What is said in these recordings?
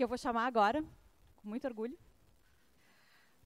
que eu vou chamar agora, com muito orgulho.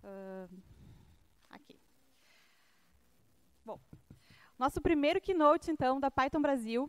Uh, aqui. Bom, nosso primeiro keynote, então, da Python Brasil,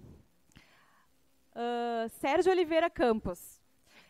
uh, Sérgio Oliveira Campos.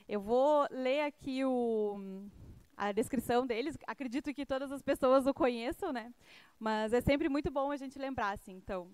Eu vou ler aqui o, a descrição deles. Acredito que todas as pessoas o conheçam, né? Mas é sempre muito bom a gente lembrar, assim. Então,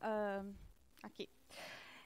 uh, aqui.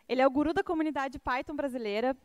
Ele é o guru da comunidade Python brasileira,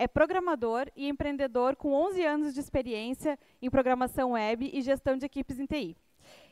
é programador e empreendedor com 11 anos de experiência em programação web e gestão de equipes em TI.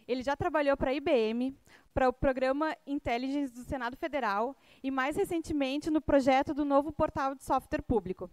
Ele já trabalhou para a IBM, para o programa Intelligence do Senado Federal e, mais recentemente, no projeto do novo portal de software público.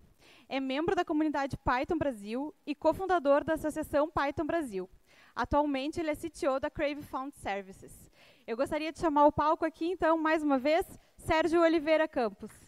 É membro da comunidade Python Brasil e cofundador da Associação Python Brasil. Atualmente, ele é CTO da Crave Found Services. Eu gostaria de chamar o palco aqui, então, mais uma vez, Sérgio Oliveira Campos.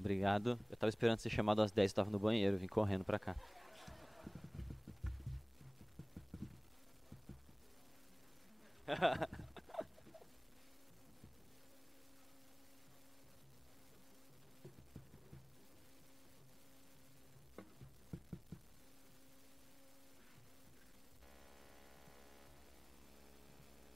Obrigado. Eu estava esperando ser chamado às 10, estava no banheiro, vim correndo para cá.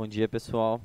Bom dia, pessoal.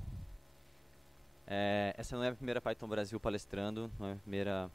É, essa não é a primeira Python Brasil palestrando, não é a primeira...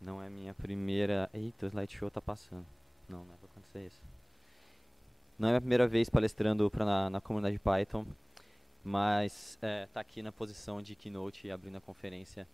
Não é minha primeira... Eita, o slideshow está passando. Não, não vai acontecer isso. Não é a primeira vez palestrando pra, na, na comunidade Python, mas é, tá aqui na posição de keynote abrindo a conferência.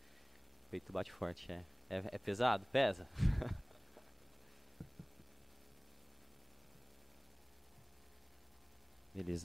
Peito bate forte, é. É, é pesado? Pesa.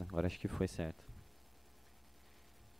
Agora acho que foi certo.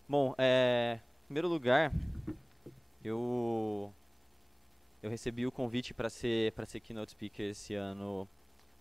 Bom, é, em primeiro lugar, eu eu recebi o convite para ser para ser keynote speaker esse ano,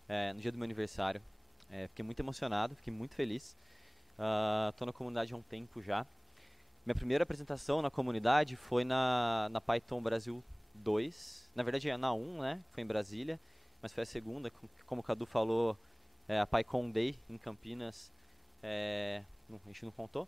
é, no dia do meu aniversário. É, fiquei muito emocionado, fiquei muito feliz. Estou uh, na comunidade há um tempo já. Minha primeira apresentação na comunidade foi na, na Python Brasil 2. Na verdade, é na 1, né? Foi em Brasília, mas foi a segunda. Como o Cadu falou, é, a PyCon Day em Campinas. É, a gente não contou.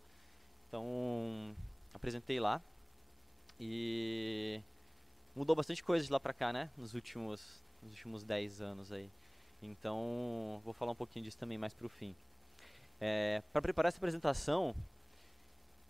Então, apresentei lá. E mudou bastante coisa de lá pra cá, né? Nos últimos, nos últimos 10 anos aí. Então, vou falar um pouquinho disso também mais pro fim. É, para preparar essa apresentação,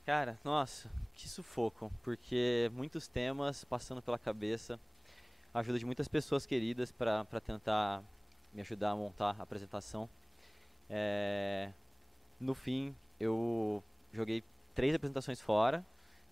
cara, nossa, que sufoco, porque muitos temas passando pela cabeça, ajuda de muitas pessoas queridas para tentar me ajudar a montar a apresentação. É, no fim, eu joguei três apresentações fora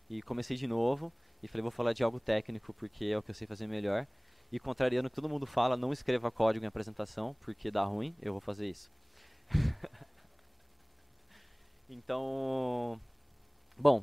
e comecei de novo e falei, vou falar de algo técnico porque é o que eu sei fazer melhor. E contrariando o que todo mundo fala, não escreva código em apresentação porque dá ruim, eu vou fazer isso. então, bom,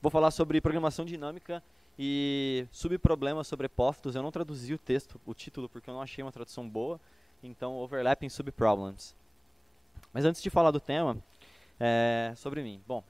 vou falar sobre programação dinâmica e subproblemas sobre epófitos. Eu não traduzi o texto, o título, porque eu não achei uma tradução boa. Então, overlapping subproblems. Mas antes de falar do tema, é, sobre mim. Bom,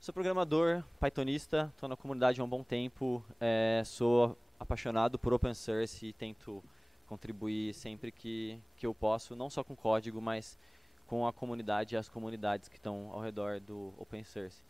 sou programador, pythonista, estou na comunidade há um bom tempo, é, sou apaixonado por open source e tento contribuir sempre que, que eu posso, não só com código, mas com a comunidade e as comunidades que estão ao redor do open source.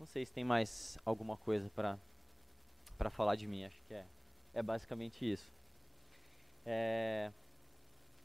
Não sei se tem mais alguma coisa para falar de mim, acho que é, é basicamente isso. É,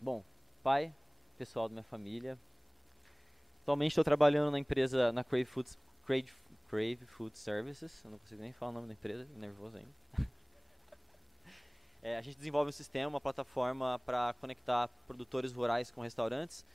Bom, pai, pessoal da minha família. Atualmente estou trabalhando na empresa, na Crave Food, Crave, Crave Food Services. Eu não consigo nem falar o nome da empresa, nervoso ainda. é, a gente desenvolve um sistema, uma plataforma para conectar produtores rurais com restaurantes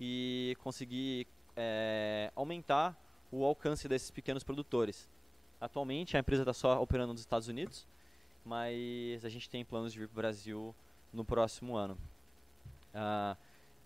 e conseguir é, aumentar o alcance desses pequenos produtores. Atualmente a empresa está só operando nos Estados Unidos, mas a gente tem planos de vir para o Brasil no próximo ano. Uh,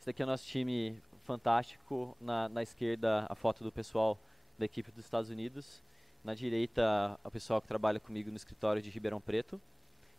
esse é o nosso time fantástico. Na, na esquerda, a foto do pessoal da equipe dos Estados Unidos. Na direita, o pessoal que trabalha comigo no escritório de Ribeirão Preto.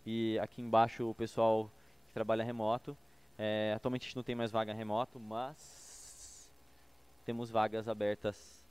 E aqui embaixo, o pessoal que trabalha remoto. É, atualmente a gente não tem mais vaga remoto, mas temos vagas abertas.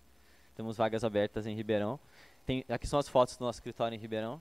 Temos vagas abertas em Ribeirão. Tem, aqui são as fotos do nosso escritório em Ribeirão.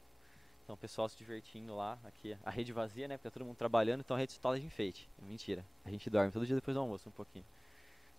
Então o pessoal se divertindo lá, aqui a rede vazia, né? Porque tá todo mundo trabalhando, então a rede só tá de enfeite. Mentira. A gente dorme todo dia depois do almoço um pouquinho.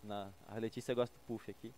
Na, a Letícia gosta do puff aqui.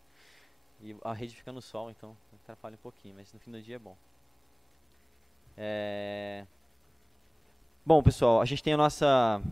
E a rede fica no sol, então atrapalha um pouquinho, mas no fim do dia é bom. É... Bom, pessoal, a gente tem a nossa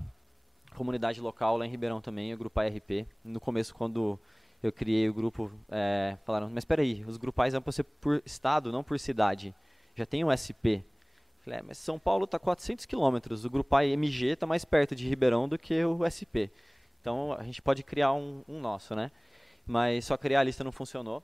comunidade local lá em Ribeirão também, o Grupo ARP. No começo, quando eu criei o grupo, é, falaram, mas espera aí, os grupais vão ser por estado, não por cidade. Já tem um SP. É, mas São Paulo está 400 quilômetros, o Grupai MG está mais perto de Ribeirão do que o SP. Então, a gente pode criar um, um nosso, né? Mas só criar a lista não funcionou.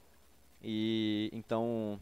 E então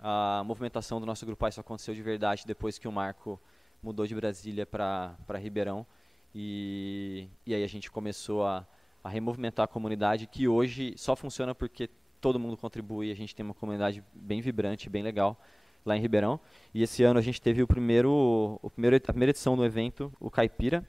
a movimentação do nosso grupo só aconteceu de verdade depois que o Marco mudou de Brasília para Ribeirão. E, e aí a gente começou a, a removimentar a comunidade, que hoje só funciona porque todo mundo contribui. A gente tem uma comunidade bem vibrante, bem legal lá em Ribeirão. E esse ano a gente teve o primeiro, o primeiro, a primeira edição do evento, o Caipira.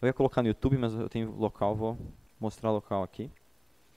Eu ia colocar no YouTube, mas eu tenho local, vou mostrar o local aqui.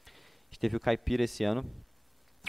A gente teve o Caipira esse ano,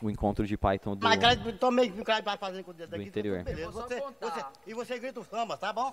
o encontro de Python do, Mas tomei que o cara vai fazendo com o dedo do aqui. interior. Beleza, você, você, e você grita o samba, tá bom?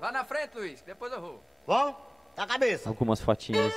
Vá na frente, Luiz, depois eu vou. Bom? Tá a cabeça. Algumas fotinhas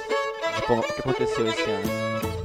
de como, o que aconteceu esse ano.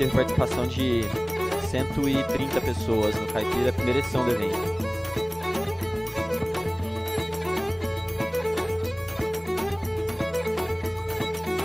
Teve participação de 130 pessoas no Caipira, primeira edição do evento.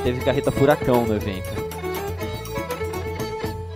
Teve carreta furacão no evento.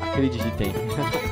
Acreditem.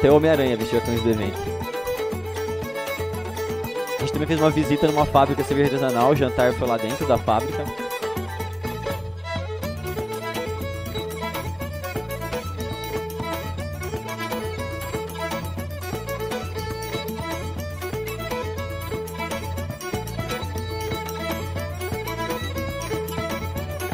Até o Homem-Aranha vestiu a camisa do evento. A gente também fez uma visita numa fábrica cerveja artesanal, o jantar foi lá dentro da fábrica.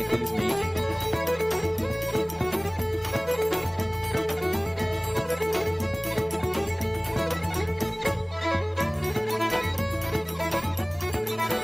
Infelizmente.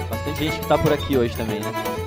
Bastante gente que tá por aqui hoje também, né?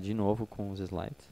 De novo com os slides.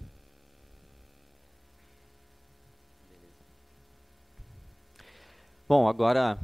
Bom, agora,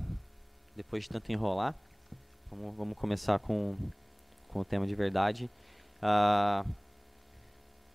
depois de tanto enrolar, vamos, vamos começar com, com o tema de verdade. Ah,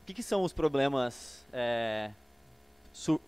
o que, que são os problemas é, su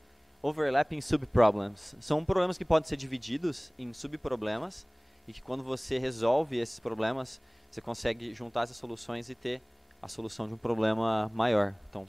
overlapping subproblems? São problemas que podem ser divididos em subproblemas e que quando você resolve esses problemas, você consegue juntar essas soluções e ter a solução de um problema maior. Então,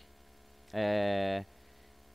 é,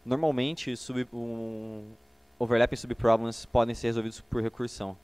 normalmente, sub, um, overlapping subproblems podem ser resolvidos por recursão.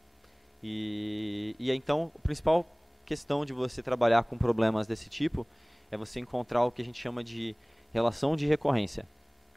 E, e então, a principal questão de você trabalhar com problemas desse tipo é você encontrar o que a gente chama de relação de recorrência,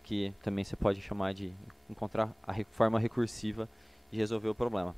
que também você pode chamar de encontrar a forma recursiva de resolver o problema.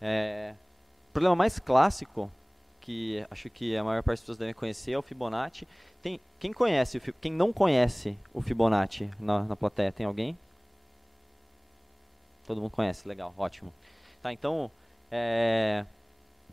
É, o problema mais clássico que acho que a maior parte das pessoas devem conhecer é o Fibonacci. Tem, quem conhece, quem não conhece o Fibonacci na, na plateia, tem alguém? Todo mundo conhece, legal, ótimo. Tá, então, é,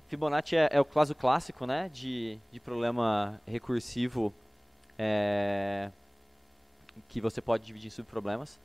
Fibonacci é, é, o caso clássico, né, de, de problema recursivo é, que você pode dividir em subproblemas.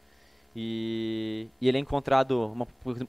E, e ele é encontrado, uma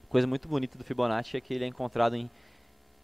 coisa muito bonita do Fibonacci é que ele é encontrado em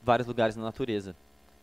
vários lugares na natureza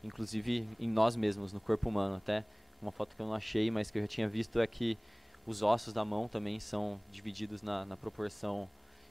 inclusive em nós mesmos, no corpo humano. Até uma foto que eu não achei, mas que eu já tinha visto é que os ossos da mão também são divididos na, na proporção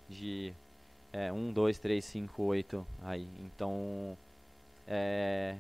de é, 1, 2, 3, 5, 8. Aí. Então, é,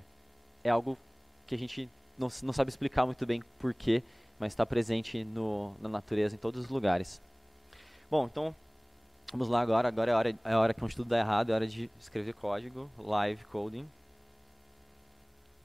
é algo que a gente não, não sabe explicar muito bem porquê, mas está presente no, na natureza em todos os lugares. Bom, então vamos lá agora. Agora é a hora, é hora que onde tudo dá errado, é hora de escrever código, live coding.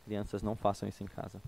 Crianças, não façam isso em casa.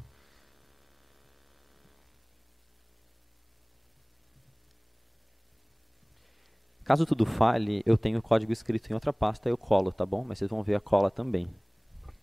Caso tudo falhe, eu tenho o código escrito em outra pasta, eu colo, tá bom? Mas vocês vão ver a cola também.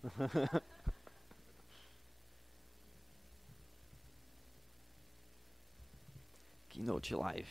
Keynote Live.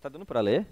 Tá dando pra ler?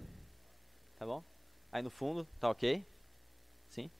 Tá bom? Aí no fundo, tá ok? Sim?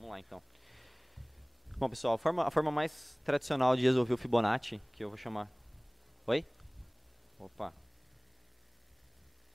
Vamos lá então. Bom, pessoal, a forma, a forma mais tradicional de resolver o Fibonacci, que eu vou chamar. Oi? Opa.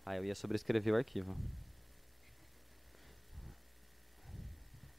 Ah, eu ia sobrescrever o arquivo.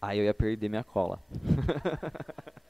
Aí eu ia perder minha cola.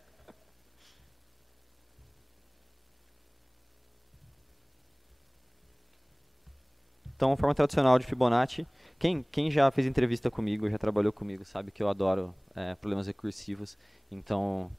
Então, a forma tradicional de Fibonacci. Quem, quem já fez entrevista comigo, já trabalhou comigo, sabe que eu adoro eh, problemas recursivos. Então,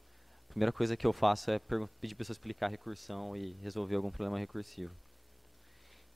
a primeira coisa que eu faço é pedir para pessoa explicar a recursão e resolver algum problema recursivo.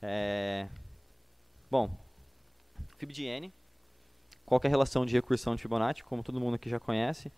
É, bom, fib de n. Qual é a relação de recursão de Fibonacci? Como todo mundo aqui já conhece,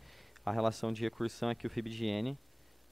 a relação de recursão é que o fib de n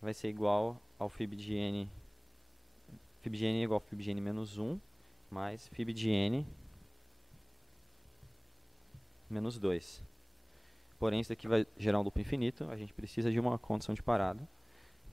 vai ser igual ao fib de n. É igual ao fib de n menos 1 mais fib de n menos 2. Porém, isso aqui vai gerar um loop infinito, a gente precisa de uma condição de parada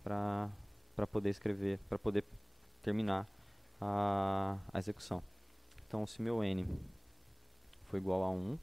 para poder escrever, para poder terminar a, a execução. Então, se meu n foi igual a 1,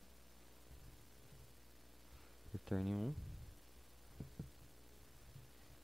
return 1.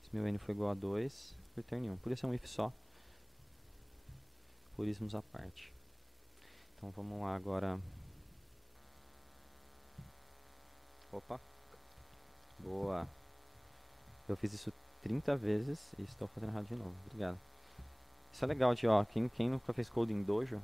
Se meu n foi igual a 2, return 1. Podia ser um if só, purismos à parte. Então vamos lá agora. Opa. Boa. Eu fiz isso 30 vezes e estou fazendo errado de novo. Obrigado. Isso é legal de, ó, quem, quem nunca fez code em Dojo?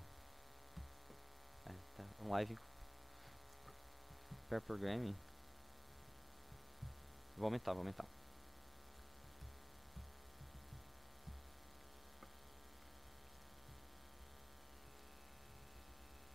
É, tá, um live pair programming. Vou aumentar, vou aumentar.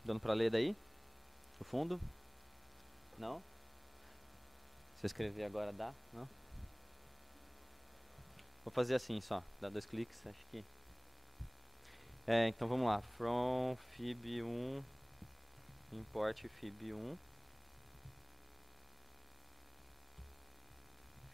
Dando pra ler daí? O fundo? Não? Se eu escrever agora dá? Não? Vou fazer assim só, dá dois cliques, acho que. É, então vamos lá. From fib1 import fib1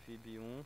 fib1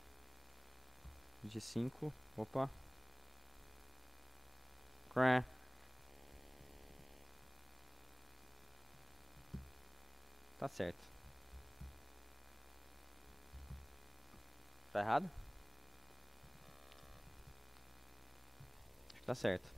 de 5. Opa. Crá. Tá certo. Tá errado? Acho que tá certo.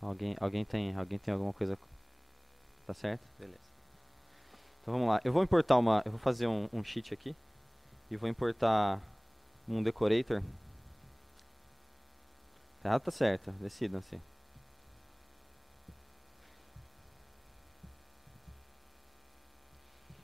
Alguém, alguém tem, alguém tem alguma coisa? Tá certo? Beleza. Então vamos lá. Eu vou importar uma, eu vou fazer um, um cheat aqui e vou importar um decorator. Tá errado, tá certo. Decidam-se.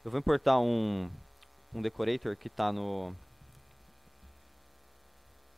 Eu vou importar um, um decorator que está no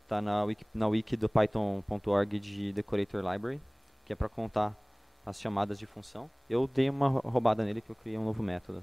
tá na wiki, na wiki do python.org de decorator library, que é para contar as chamadas de função. Eu dei uma ro- roubada nele que eu criei um novo método.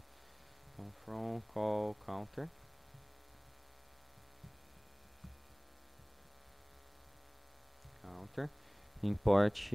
Então, from call counter counter import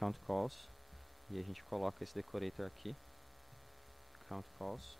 count calls e a gente coloca esse decorator aqui count calls.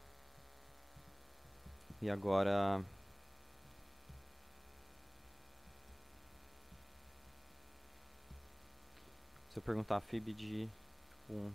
E agora se eu perguntar fib de 1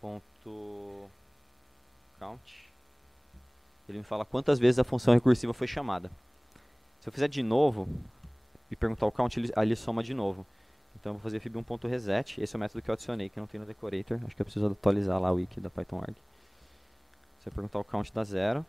ponto count, ele me fala quantas vezes a função recursiva foi chamada. Se eu fizer de novo e perguntar o count, ele, ele soma de novo. Então eu vou fazer fib1.reset, esse é o método que eu adicionei, que não tem no decorator. Acho que eu preciso atualizar lá o wiki da Python.org. Se eu perguntar o count dá zero,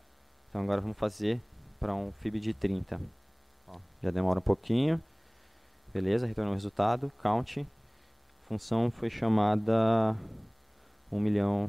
então agora vamos fazer para um fib de 30. Ó, já demora um pouquinho. Beleza, retornou o resultado. Count. Função foi chamada 1 milhão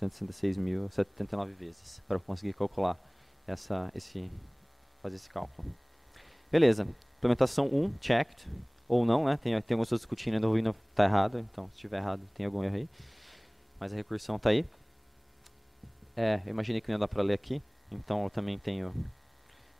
166.079 vezes para conseguir calcular essa, esse, fazer esse cálculo. Beleza. Implementação 1, checked. Ou não, né? Tem, tem algumas pessoas discutindo ainda, o Windows está errado. Então, se estiver errado, tem algum erro aí. Mas a recursão está aí. É, eu imaginei que não ia dar para ler aqui. Então, eu também tenho...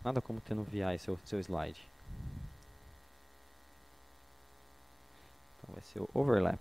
Nada como ter no VI seu, seu slide. Então, vai ser o overlap.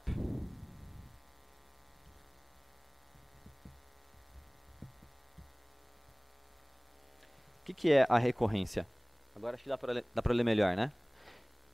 O que, que é a recorrência? Agora acho que dá para ler, ler melhor, né?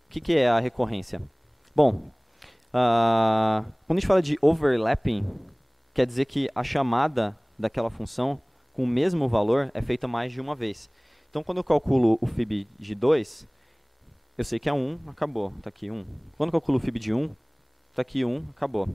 O que, que é a recorrência? Bom, uh, quando a gente fala de overlapping, quer dizer que a chamada daquela função com o mesmo valor é feita mais de uma vez. Então, quando eu calculo o fib de 2, eu sei que é 1, acabou, está aqui 1. Quando eu calculo o fib de 1, está aqui 1, acabou.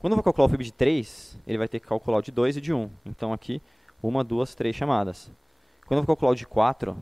Quando eu vou calcular o fib de 3, ele vai ter que calcular o de 2 e de 1. Então, aqui, uma, duas, três chamadas. Quando eu vou calcular o de 4,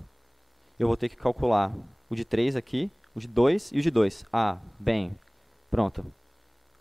eu vou ter que calcular o de 3 aqui, o de 2 e o de 2. Ah, bem, pronto.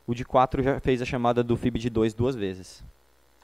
O de 4 já fez a chamada do fib de 2 duas vezes.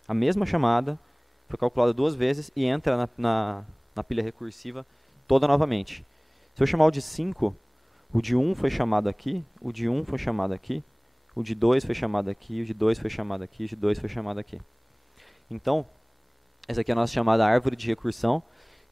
A mesma chamada foi calculada duas vezes e entra na, na, na pilha recursiva toda novamente. Se eu chamar o de 5, o de 1 foi chamado aqui, o de 1 foi chamado aqui, o de 2 foi chamado aqui, o de 2 foi chamado aqui, o de 2 foi chamado aqui. Então, essa aqui é a nossa chamada árvore de recursão.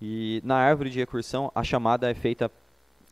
E na árvore de recursão, a chamada é feita,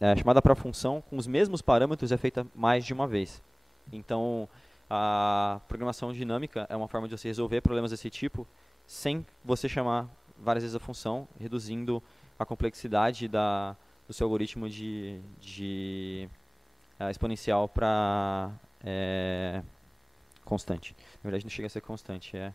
é, chamada para função com os mesmos parâmetros é feita mais de uma vez. Então, a programação dinâmica é uma forma de você resolver problemas desse tipo sem você chamar várias vezes a função, reduzindo a complexidade da, do seu algoritmo de, de uh, exponencial para é, constante. Na verdade, não chega a ser constante, é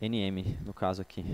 NM no caso aqui.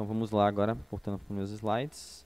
Então vamos lá agora, voltando para os meus slides.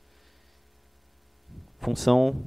Função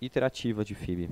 iterativa de FIB.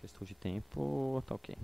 Questão de tempo, tá ok.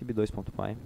fib2.py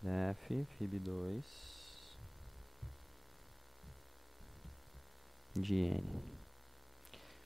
def fib2 de n.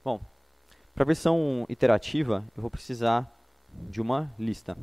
Bom, para a versão iterativa, eu vou precisar de uma lista,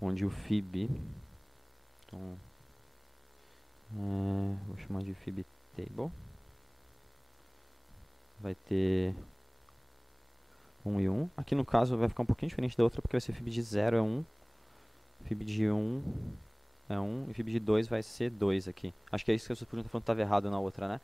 onde o fib, então, é, vou chamar de fib table, vai ter 1 e 1. Aqui no caso vai ficar um pouquinho diferente da outra, porque vai ser fib de 0 é 1, fib de 1 é 1 e fib de 2 vai ser 2 aqui. Acho que é isso que eu estou falando que estava errado na outra, né?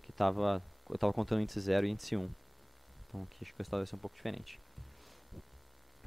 Que tava, eu estava contando índice 0 e índice 1. Então aqui acho que o resultado vai ser um pouco diferente.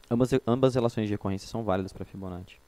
Ambas, ambas as relações de recorrência são válidas para Fibonacci.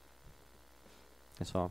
É só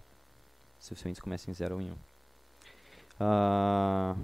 se o seu índice começa em 0 ou em 1. Um. Uh,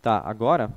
tá, agora,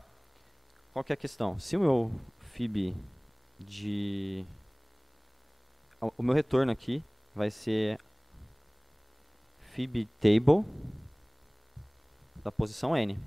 qual que é a questão? Se o meu FIB de... O meu retorno aqui vai ser FIB table da posição N.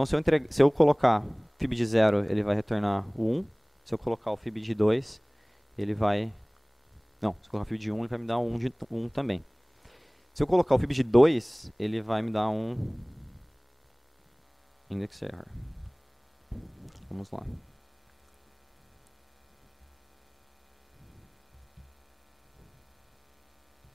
Então, se eu, entregue, se eu colocar fib de 0, ele vai retornar o 1. Se eu colocar o fib de 2, ele vai... Não, se eu colocar o fib de 1, ele vai me dar um 1 de 1 também. Se eu colocar o fib de 2, ele vai me dar um index error. Vamos lá.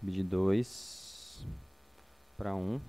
fib de 2 para 1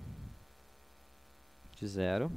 de 0,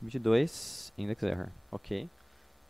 de 2, index error. Ok.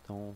Então,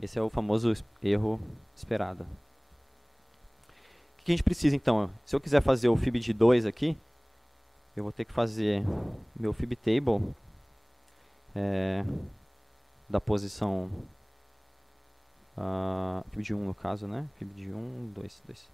esse é o famoso erro esperado. O que a gente precisa então? Se eu quiser fazer o fib de 2 aqui, eu vou ter que fazer meu fib table é, da posição uh, fib de 1 no caso, né? Fib de 1, 2, 2.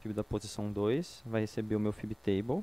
Fib da posição 2 vai receber o meu fib table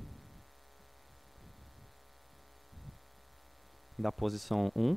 da posição 1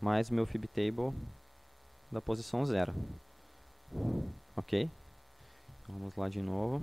mais meu fib table da posição 0. Ok? Então, vamos lá de novo.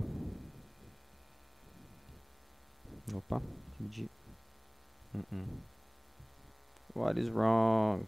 Opa, de uh -uh. What is wrong?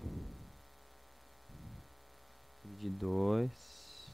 De 2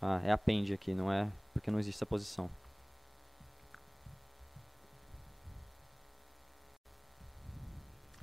Ah, é append aqui, não é porque não existe essa posição.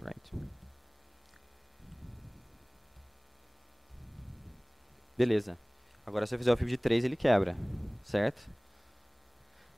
Right. Beleza. Agora se eu fizer o fib de 3, ele quebra, certo?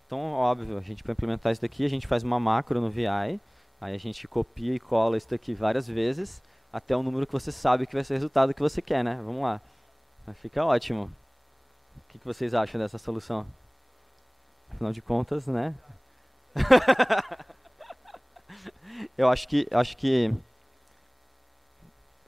Então, óbvio, a gente para implementar isso daqui, a gente faz uma macro no VI, aí a gente copia e cola isso daqui várias vezes, até o número que você sabe que vai ser o resultado que você quer, né? Vamos lá. Fica ótimo. O que, que vocês acham dessa solução? Afinal de contas, né? eu acho que, acho que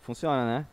funciona, né?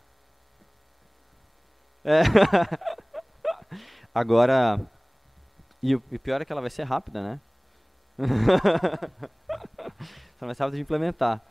É. Agora, e o pior é que ela vai ser rápida, né? Só mais rápida de implementar.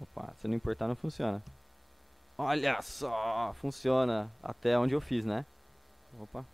Opa, se não importar não funciona. Olha só, funciona até onde eu fiz, né? Opa.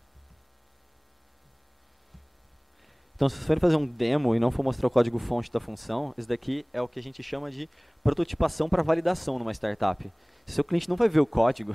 Então, se você for fazer um demo e não for mostrar o código fonte da função, isso daqui é o que a gente chama de prototipação para validação numa startup. Se seu cliente não vai ver o código,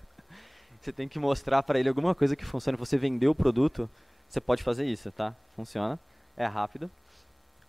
você tem que mostrar para ele alguma coisa que funcione. Você vendeu o produto, você pode fazer isso, tá? Funciona, é rápido.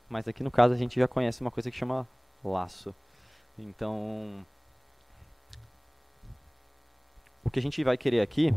Mas aqui no caso a gente já conhece uma coisa que chama laço. Então, o que a gente vai querer aqui,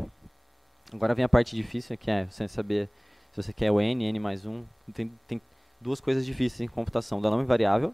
agora vem a parte difícil, que é você saber se você quer o n, n mais 1. Tem, tem duas coisas difíceis em computação, da nome variável,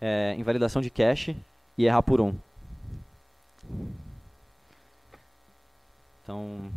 é, invalidação de cache e errar por 1. Então,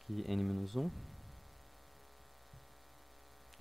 aqui n menos 1,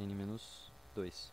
n menos 2.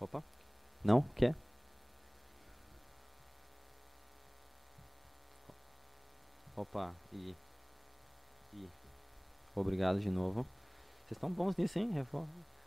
Opa, não, quer? Opa, e, e, obrigado de novo. Vocês estão bons nisso, hein? Eu vou,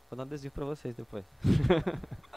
vou dar um adesivo pra vocês depois.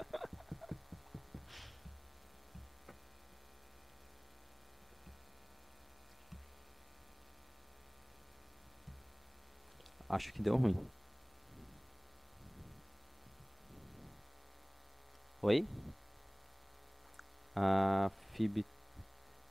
Acho que deu ruim. Oi? A fib,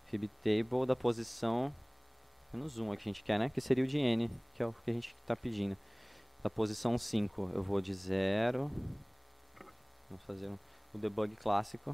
fib table da posição menos 1 que a gente quer, né? Que seria o de n, que é o que a gente está pedindo. Da posição 5, eu vou de 0. Vamos fazer o debug clássico.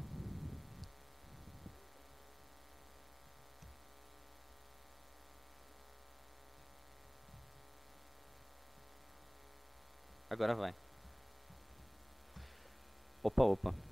Agora vai. Opa, opa.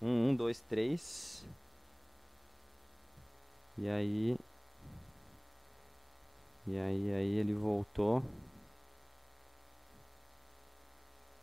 Um, um, dois, três. E aí... E aí, aí ele voltou.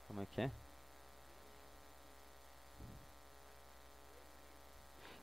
Como é que é?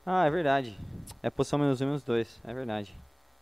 Ah, é verdade. É posição menos 1 menos 2. É verdade.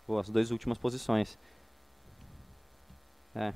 Boa, as duas últimas posições. É.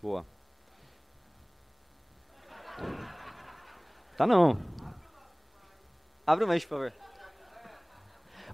Boa. Tá não. Abre o mês, por favor.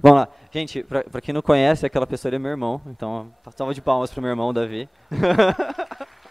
Vamos lá. Gente, pra, pra quem não conhece, aquela pessoa ele é meu irmão. Então, salva de palmas pro meu irmão, Davi.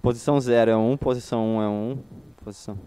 posição 0 é 1, um, posição 1 um é 1, um, posição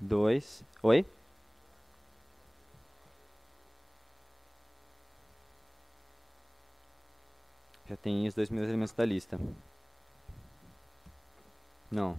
2. Oi? Já tem os dois primeiros elementos da lista. Não.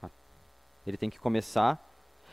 Ah, ele tem que começar.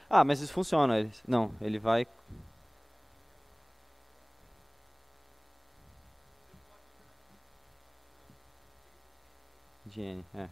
Ah, mas isso funciona. Não, ele vai. N, é.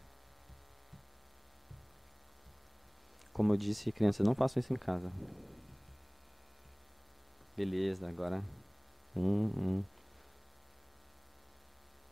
Como eu disse, crianças, não façam isso em casa. Beleza, agora. Um, um.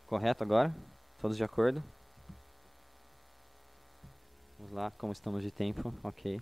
Correto agora? Todos de acordo? Vamos lá, como estamos de tempo? Ok.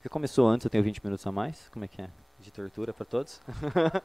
Você começou antes, eu tenho 20 minutos a mais. Como é que é? De tortura para todos?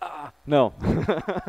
ah, Não.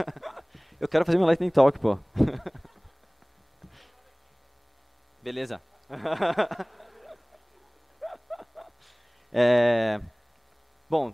eu quero fazer meu Lightning Talk, pô. Beleza. É, bom,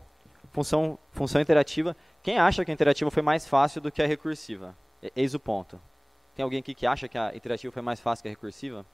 função, função interativa. Quem acha que a interativa foi mais fácil do que a recursiva? Eis o ponto. Tem alguém aqui que acha que a interativa foi mais fácil que a recursiva?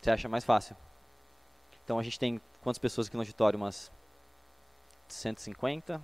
Você acha mais fácil? Então a gente tem quantas pessoas aqui no auditório? Umas 150? Acho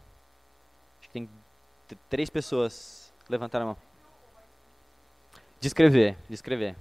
que tem três pessoas levantaram a mão. Descrever, descrever.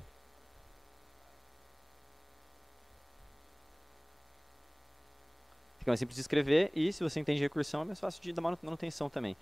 Fica mais simples de escrever e se você entende recursão é mais fácil de dar manu- manutenção também.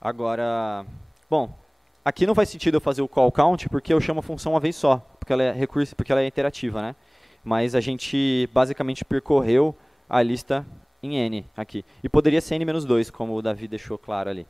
Agora, bom, aqui não faz sentido eu fazer o call count porque eu chamo a função uma vez só, porque ela é recurso, porque ela é interativa, né? Mas a gente basicamente percorreu a lista em n aqui. E poderia ser n menos 2, como o Davi deixou claro ali.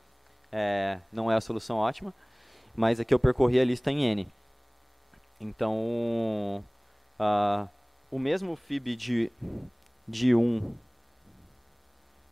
É, não é a solução ótima, mas aqui eu percorri a lista em n. Então, ah, o mesmo fib de, de 1,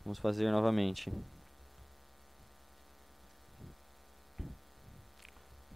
vamos fazer novamente,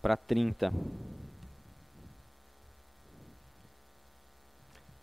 para 30,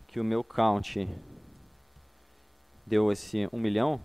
que o meu count deu esse 1 milhão,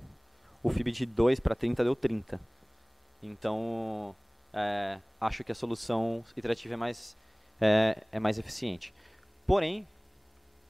o fib de 2 para 30 deu 30. Então, é, acho que a solução iterativa é mais, é, é mais eficiente. Porém,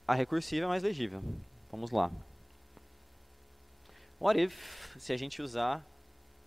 a recursiva é mais legível. Vamos lá. What if, se a gente usar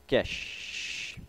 cache?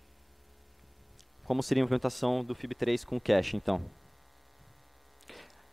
Como seria a implementação do FIB3 com cache, então?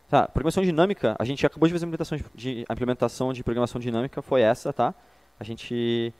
Tá, programação dinâmica, a gente acabou de fazer a implementação de, a implementação de programação dinâmica, foi essa, tá? A gente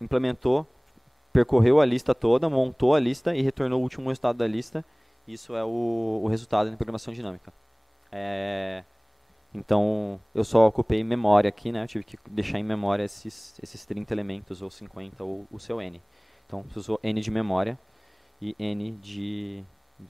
implementou, percorreu a lista toda, montou a lista e retornou o último resultado da lista. Isso é o, o resultado da programação dinâmica. É, então, eu só ocupei memória aqui, né? Eu tive que deixar em memória esses, esses 30 elementos, ou 50, ou o seu N. Então, você usou N de memória e N de,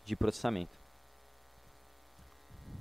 de processamento.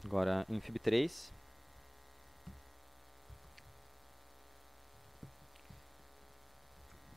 Agora, em FIB3.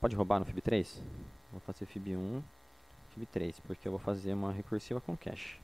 Pode roubar no FIB3? Vou fazer FIB1, FIB3, porque eu vou fazer uma recursiva com cache.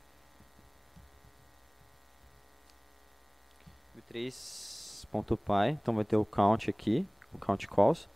FIB3.py, então vai ter o count aqui, o count calls.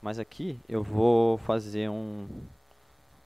Mas aqui eu vou fazer um,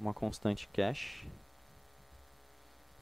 uma constante cache.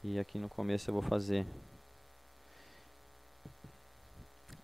E aqui no começo eu vou fazer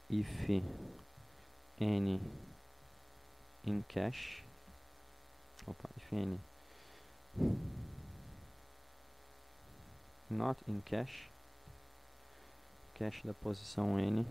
if n in cache opa, if n not in cache cache da posição n.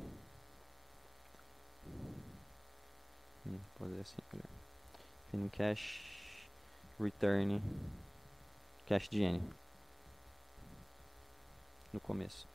Hum, fazer assim melhor. if in cache return cache de n. No começo.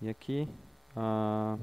E aqui ah,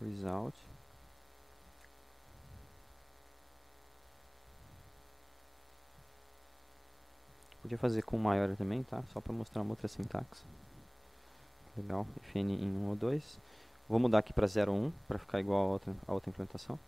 result podia fazer com maior também, tá? Só para mostrar uma outra sintaxe legal, if n em 1 ou 2 vou mudar aqui para 0 1 para ficar igual a outra, a outra implementação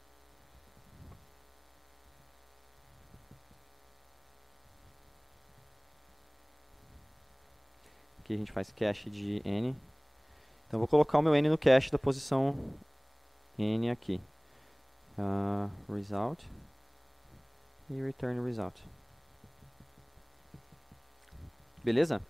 aqui a gente faz cache de n então vou colocar o meu n no cache da posição n aqui. Ah, result e return result. Beleza?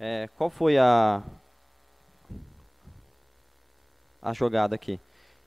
É, qual foi a a jogada aqui?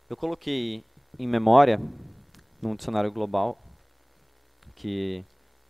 Eu coloquei em memória num dicionário global que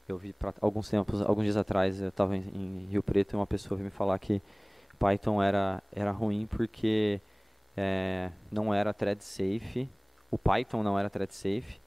eu vi pra, alguns tempos, alguns dias atrás, eu estava em, em Rio Preto e uma pessoa veio me falar que Python era era ruim porque é, não era thread safe, o Python não era thread safe,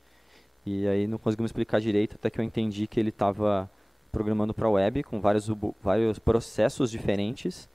e aí não conseguimos explicar direito até que eu entendi que ele estava programando para web com vários, vários processos diferentes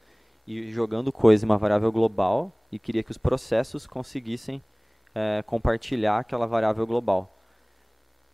e jogando coisa em uma variável global e queria que os processos conseguissem é, compartilhar aquela variável global.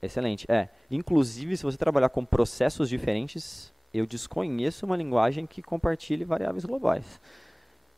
Excelente. É, inclusive se você trabalhar com processos diferentes, eu desconheço uma linguagem que compartilhe variáveis globais.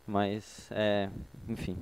Mas, é, enfim.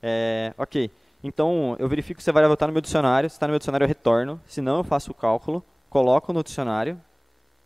é, ok. Então, eu verifico se a variável está no meu dicionário. Se está no meu dicionário, eu retorno. Se não, eu faço o cálculo, coloco no dicionário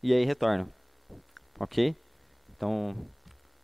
e aí retorno. Ok? Então,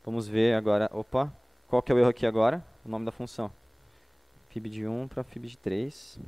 vamos ver agora. Opa, qual que é o erro aqui agora? O nome da função. fib de 1 para fib de 3.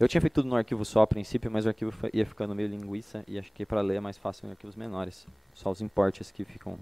Eu tinha feito tudo no arquivo só a princípio, mas o arquivo ia ficando meio linguiça e acho que para ler é mais fácil em arquivos menores. Só os importes que ficam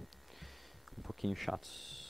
um pouquinho chatos.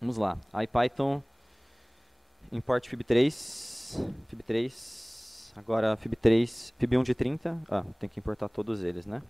Vamos lá. IPython import fib3, fib3, agora fib3, fib1 de 30, ah, tem que importar todos eles, né?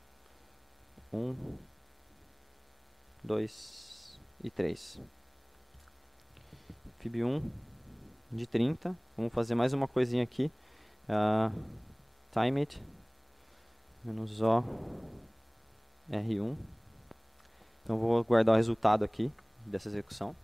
1, 2 e 3. fib1 de 30, vamos fazer mais uma coisinha aqui, uh, time it, menos O, R1. Então vou guardar o resultado aqui dessa execução.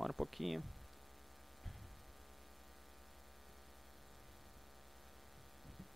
Demora um pouquinho.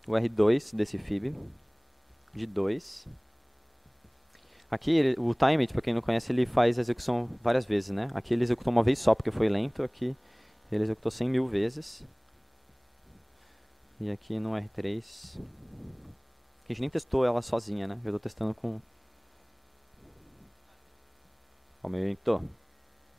O R2 desse fib, de 2. Aqui, ele, o timeit, para quem não conhece, ele faz a execução várias vezes, né? Aqui ele executou uma vez só, porque foi lento. Aqui ele executou 100 mil vezes. E aqui no R3... A gente nem testou ela sozinha, né? Eu estou testando com... Aumentou.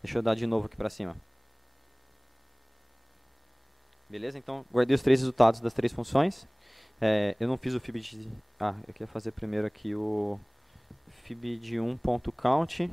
Deixa eu dar de novo aqui para cima. Beleza? Então, guardei os três resultados das três funções. É, eu não fiz o fib de... Ah, eu queria fazer primeiro aqui o fib de 1.count.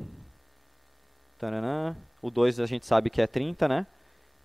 O 2 a gente sabe que é 30, né?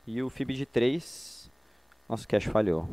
E o fib de 3, nosso cache falhou.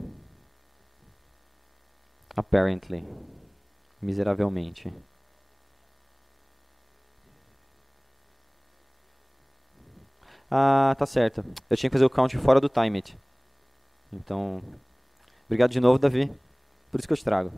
Apparently. Miseravelmente. Ah, tá certo. Eu tinha que fazer o count fora do timeit. Então, obrigado de novo, Davi. Por isso que eu te trago.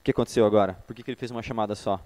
O que aconteceu agora? Por que, que ele fez uma chamada só?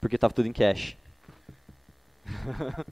Porque estava tudo em cache.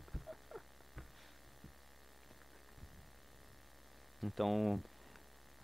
então,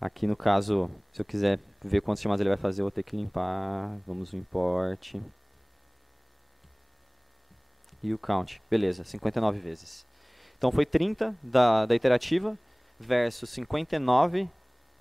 Aqui no caso, se eu quiser ver quantas chamadas ele vai fazer, eu vou ter que limpar. Vamos no import. E o count. Beleza, 59 vezes. Então foi 30 da, da iterativa versus 59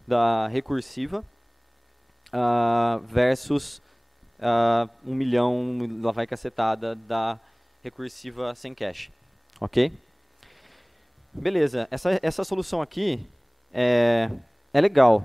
da recursiva uh, versus uh, 1 milhão, lá vai cacetada, da recursiva sem cache. Ok? Beleza, essa, essa solução aqui é é legal.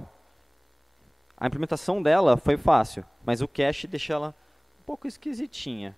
A implementação dela foi fácil, mas o cache deixa ela um pouco esquisitinha.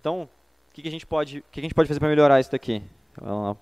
Então, o que, que, a gente pode, o que, que a gente pode fazer para melhorar isso daqui?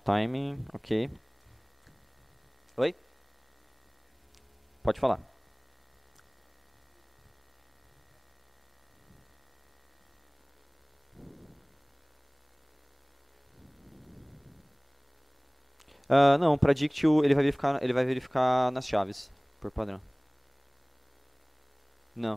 Timing, ok. Oi? Pode falar. Uh, não, para Dictio ele vai verificar, ele vai verificar nas chaves, por padrão. Não.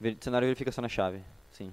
O cenário verifica só na chave, sim.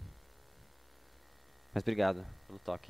Mas obrigado pelo toque.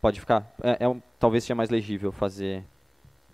Pode ficar. É, é um, talvez seja mais legível fazer,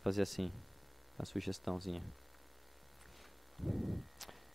fazer assim, a sugestãozinha.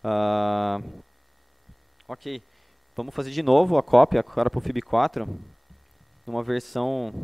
Uh, ok. Vamos fazer de novo a cópia agora para o FIB4, numa versão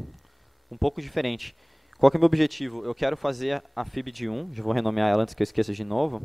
um pouco diferente. Qual que é o meu objetivo? Eu quero fazer a fib de 1, já vou renomear ela antes que eu esqueça de novo.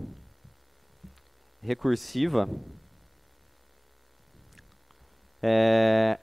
Recursiva. É,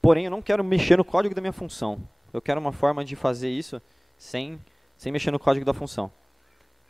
porém, eu não quero mexer no código da minha função. Eu quero uma forma de fazer isso sem, sem mexer no código da função.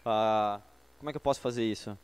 Uh, como é que eu posso fazer isso?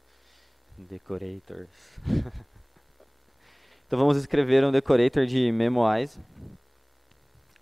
Decorators. então vamos escrever um decorator de memoize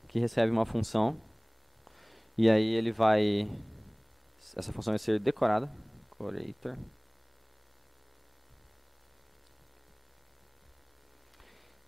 que recebe uma função e aí ele vai. Essa função vai ser decorada. Decorator.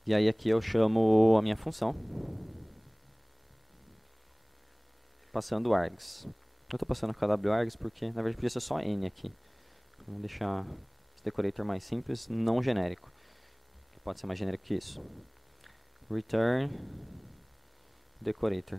E aí aqui eu chamo a minha função. passando args. Eu estou passando KW args porque, na verdade, podia ser só n aqui. Vamos deixar esse decorator mais simples, não genérico. Pode ser mais genérico que isso. Return decorator.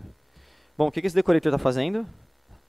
Bom, o que, esse decorator está fazendo?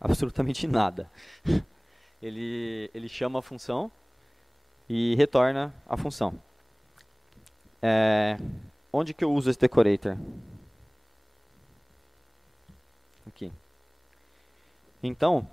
Absolutamente nada. ele, ele chama a função e retorna a função. É, onde que eu uso esse decorator? Aqui. Então,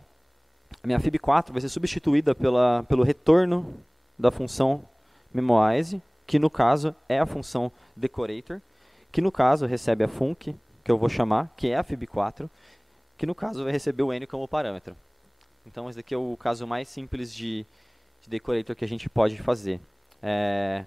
a minha fib4 vai ser substituída pela, pelo retorno da função memoize, que no caso é a função decorator, que no caso recebe a func, que eu vou chamar, que é a fib4, que no caso vai receber o n como parâmetro. Então, esse daqui é o caso mais simples de, de decorator que a gente pode fazer. É,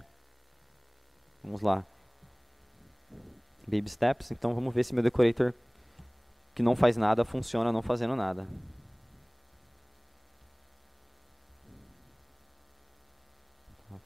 vamos lá. Baby steps. Então, vamos ver se meu decorator que não faz nada funciona não fazendo nada.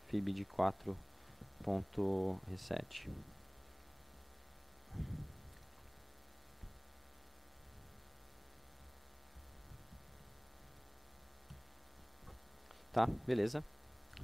fib de 4.reset. Tá, beleza.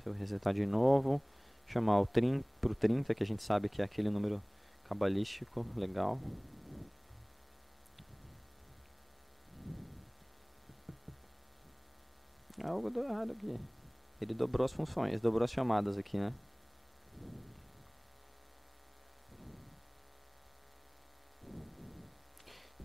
Se eu resetar de novo, chamar o trim pro 30, que a gente sabe que é aquele número cabalístico, legal. Algo deu errado aqui. Ele dobrou as funções, dobrou as chamadas aqui, né?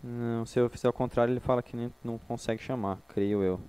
Não, se eu fizer ao contrário, ele fala que nem, não consegue chamar, creio eu.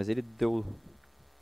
Mas ele deu,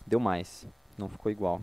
deu mais, não ficou igual.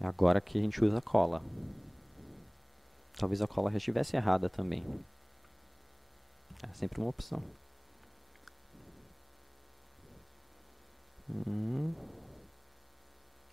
É agora que a gente usa cola. Talvez a cola já estivesse errada também. É sempre uma opção. Hum.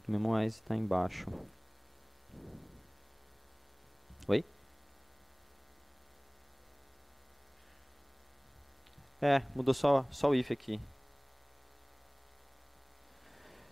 Memorize está embaixo. Oi? É, mudou só, só o if aqui.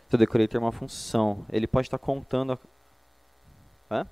O decorator é uma função. Ele pode estar contando... A... Hã?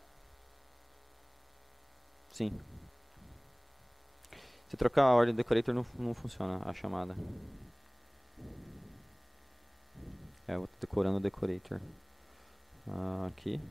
Sim. Se trocar a ordem do decorator, não, não funciona a chamada. É, eu tô decorando o decorator. Ah, aqui.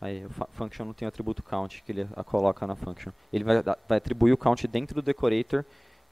Aí, o function não tem o atributo count que ele a coloca na function. Ele vai, vai atribuir o count dentro do decorator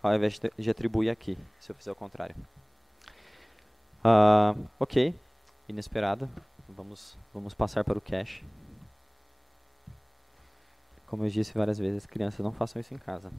ao invés de, atribuir aqui, se eu fizer o contrário. Uh, ok, inesperado. Vamos, vamos passar para o cache. Como eu disse várias vezes, crianças não façam isso em casa.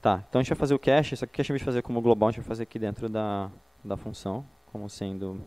Tá, então a gente vai fazer o cache, só que o cache, em vez de fazer como global, a gente vai fazer aqui dentro da, da função, como sendo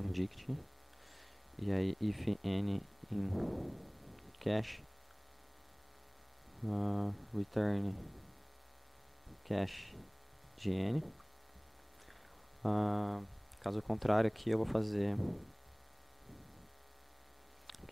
um dict. E aí, if n in cache, uh, return cache de n. Uh, caso contrário, aqui eu vou fazer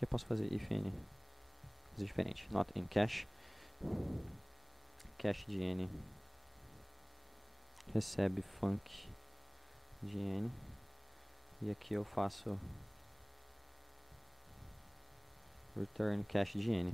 que eu posso fazer? If n fazer diferente. Not in cache cache de n. Recebe func de n. E aqui eu faço return cache de n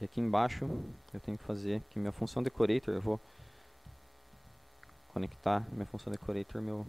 e aqui embaixo eu tenho que fazer que minha função decorator eu vou conectar minha função decorator meu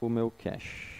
o meu cache.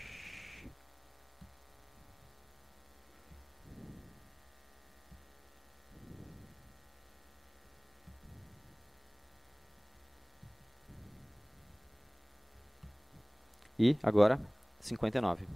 E agora 59.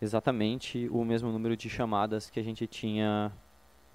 Exatamente o mesmo número de chamadas que a gente tinha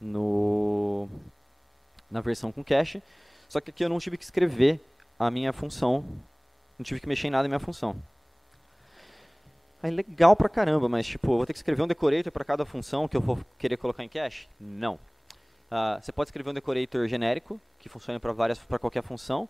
no na versão com cache, só que aqui eu não tive que escrever a minha função. Não tive que mexer em nada na minha função. Aí legal pra caramba, mas tipo, vou ter que escrever um decorator para cada função que eu vou querer colocar em cache? Não. Uh, você pode escrever um decorator genérico, que funciona para várias para qualquer função,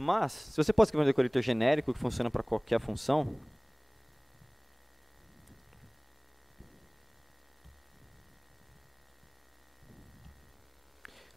mas, se você pode escrever um decorator genérico que funciona para qualquer função,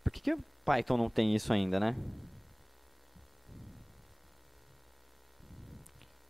por que, que o Python não tem isso ainda, né?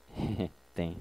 tem.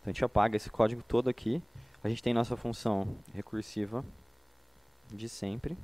Então a gente apaga esse código todo aqui. A gente tem nossa função recursiva de sempre,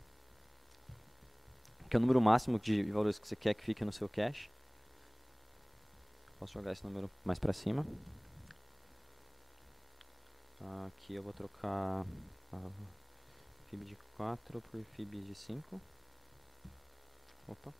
que é o número máximo de valores que você quer que fique no seu cache. Posso jogar esse número mais para cima. Aqui eu vou trocar fib de 4 por fib de 5. Opa.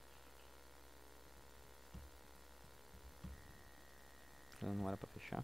Não era para fechar.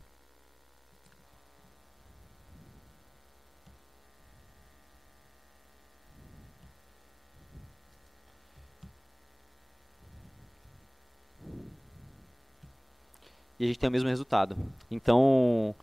E a gente tem o mesmo resultado. Então,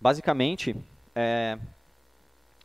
basicamente, é,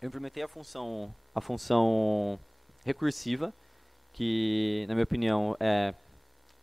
eu implementei a função, a função recursiva, que, na minha opinião, é,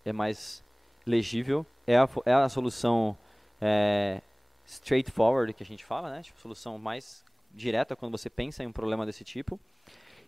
é mais legível, é a, é a solução é, straightforward que a gente fala, né? Tipo, solução mais direta quando você pensa em um problema desse tipo.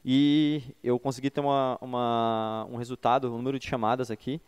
E eu consegui ter uma, uma, um resultado, um número de chamadas aqui,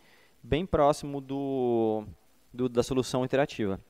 bem próximo do, do, da solução interativa.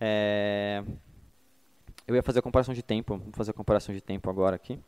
É, eu ia fazer a comparação de tempo, vou fazer a comparação de tempo agora aqui.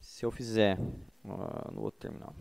Se eu fizer uh, no outro terminal.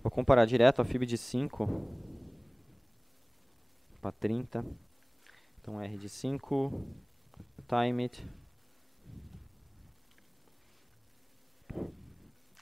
Vou comparar direto a fib de 5 para 30. Então R de 5, time it.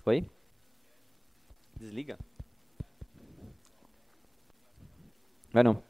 Oi? Desliga. Vai não.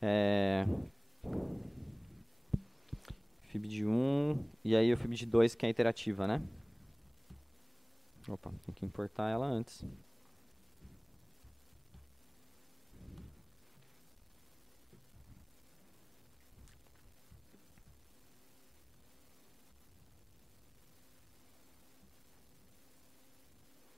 É... Fib de 1 e aí o Fib de 2 que é interativa, né? Opa, tem que importar ela antes.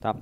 Tá?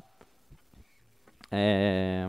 É...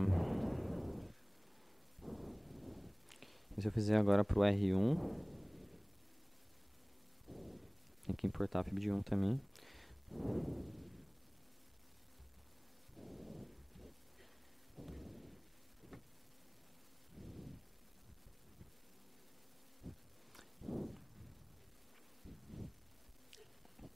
Se eu fizer agora para o R1, tem que importar a fib de 1 também.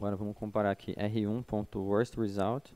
Agora vamos comparar aqui r1.worstResult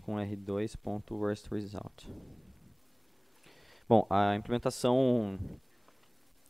com r2.worstResult. Bom, a implementação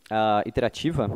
a iterativa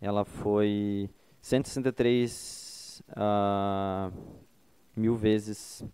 ela foi 163 uh, mil vezes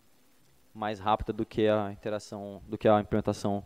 mais rápida do que a interação, do que a implementação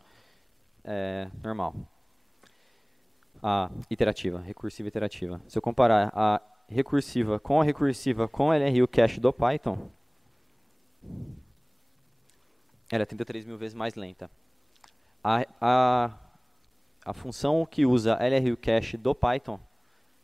é, normal. A iterativa, recursiva iterativa. Se eu comparar a recursiva com a recursiva com LRU cache do Python, ela é 33 mil vezes mais lenta. A, a, a função que usa LRU cache do Python,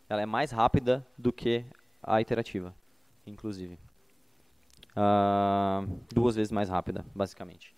ela é mais rápida do que a iterativa, inclusive. Uh, duas vezes mais rápida, basicamente.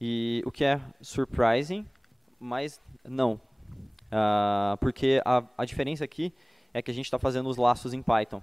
E o que é surprising, mas não. Uh, porque a, a diferença aqui é que a gente está fazendo os laços em Python.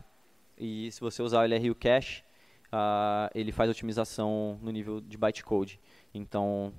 E se você usar o LRU Cache, uh, ele faz otimização no nível de bytecode. Então,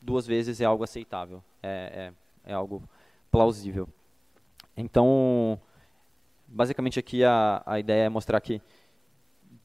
duas vezes é algo aceitável, é, é, é algo plausível. Então, basicamente aqui a, a ideia é mostrar que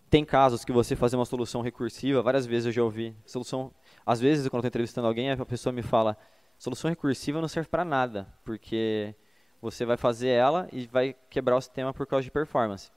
tem casos que você fazer uma solução recursiva, várias vezes eu já ouvi, solução, às vezes quando estou entrevistando alguém, a pessoa me fala, solução recursiva não serve para nada, porque você vai fazer ela e vai quebrar o sistema por causa de performance.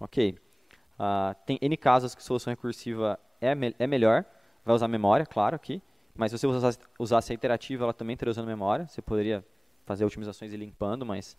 Ok. Uh, tem N casos que solução recursiva é, me é melhor, vai usar memória, claro, aqui, mas se você usasse, usasse a iterativa, ela também estaria usando memória, você poderia fazer otimizações e limpando, mas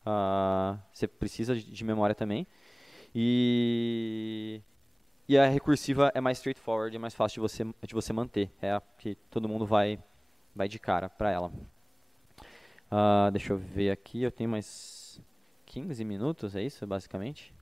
uh, você precisa de, de, memória também. E, e a recursiva é mais straightforward, é mais fácil de você, de você manter, é a que todo mundo vai, vai de cara para ela. Uh, deixa eu ver aqui, eu tenho mais 15 minutos, é isso, basicamente?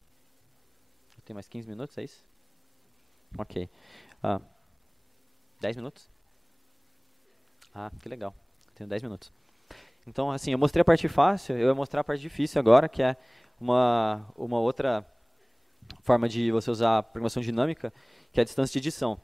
Eu tenho mais 15 minutos, é isso? Ok. Uh, ah, 10 minutos? Ah, que legal. Tenho 10 minutos. Então, assim, eu mostrei a parte fácil, eu vou mostrar a parte difícil agora, que é uma, uma outra forma de você usar programação dinâmica, que é a distância de edição.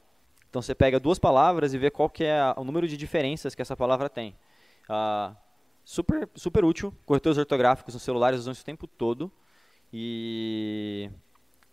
Então, você pega duas palavras e vê qual que é o número de diferenças que essa palavra tem. Ah, super, super útil, corretores ortográficos nos celulares usam isso o tempo todo e,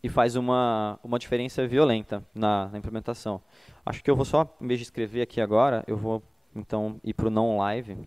e faz uma, uma diferença violenta na, na implementação. Acho que eu vou só, em vez de escrever aqui agora, eu vou então ir para o não live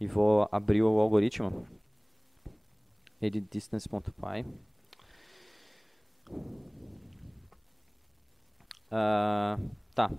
e vou abrir o algoritmo editdistance.py Ah, tá.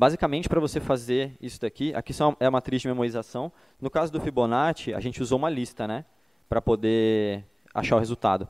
Basicamente, para você fazer isso daqui, aqui só é a matriz de memorização. No caso do Fibonacci, a gente usou uma lista, né? Para poder achar o resultado.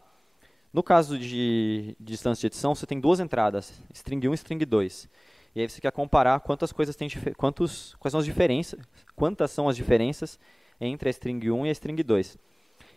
No caso de, de distância de edição, você tem duas entradas, string 1 e string 2. E aí você quer comparar quantas coisas tem, quantos, quais são as diferenças, quantas são as diferenças entre a string 1 e a string 2.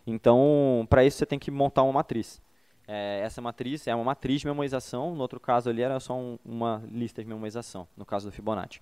Então, para isso você tem que montar uma matriz. É, essa matriz é uma matriz de memorização, no outro caso ali era só um- uma lista de memorização, no caso do Fibonacci.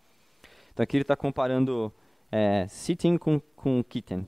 Então aqui ele está comparando é, sitting com, com kitten.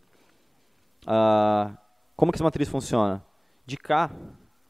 Ah, como que essa matriz funciona? De K,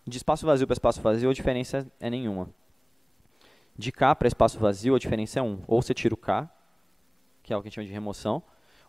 de espaço vazio para espaço vazio, a diferença é nenhuma. De K para espaço vazio, a diferença é 1. Ou você tira o K, que é o que a gente chama de remoção,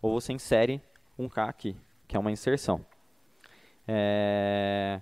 ou você insere um K aqui, que é uma inserção. É,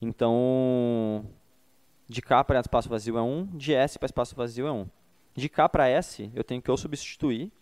então, de K para espaço vazio é 1, de S para espaço vazio é 1. De K para S, eu tenho que ou substituir,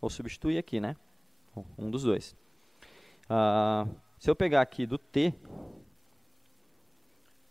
ou substituir aqui, né? Um dos dois. Ah, se eu pegar aqui do T,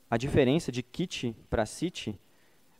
a diferença de kit para sit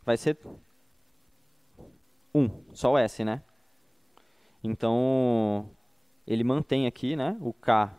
vai ser 1, só o S, né? Então, ele mantém aqui, né, o K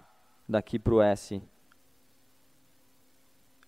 daqui para o S.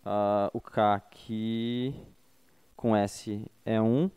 Ah, o K aqui com S é 1,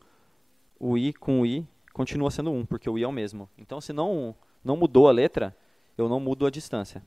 o I com I continua sendo 1, porque o I é o mesmo. Então, se não, não mudou a letra, eu não mudo a distância.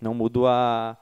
Não mudo a,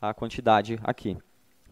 a quantidade aqui.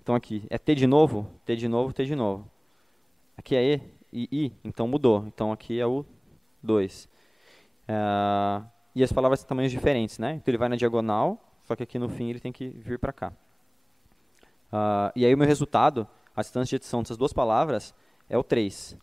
Então, aqui é T de novo, T de novo, T de novo. Aqui é E e I, então mudou. Então, aqui é o 2. Ah, e as palavras têm tamanhos diferentes, né? Então, ele vai na diagonal, só que aqui no fim ele tem que vir para cá. Ah, e aí o meu resultado, a distância de edição dessas duas palavras, é o 3.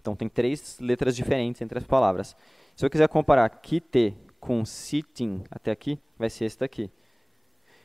Então tem três letras diferentes entre as palavras. Se eu quiser comparar kit com sitting até aqui, vai ser esse daqui.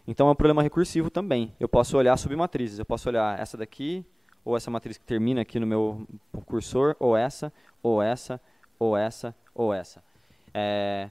Então é um problema recursivo também. Eu posso olhar submatrizes. Eu posso olhar essa daqui, ou essa matriz que termina aqui no meu cursor, ou essa, ou essa, ou essa, ou essa. É...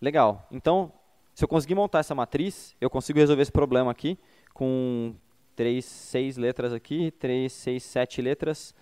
Legal. Então, se eu conseguir montar essa matriz, eu consigo resolver esse problema aqui com 3, 6 letras aqui, 3, 6, 7 letras,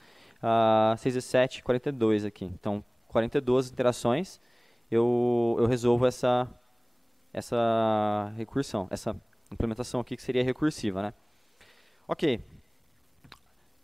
uh, 6 e 7, 42 aqui. Então, 42 interações, eu, eu resolvo essa, essa recursão, essa implementação aqui que seria recursiva. Né? Ok.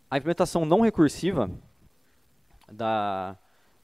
A implementação não recursiva da,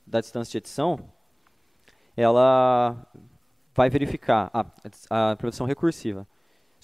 da distância de edição, ela vai verificar a, a implementação recursiva.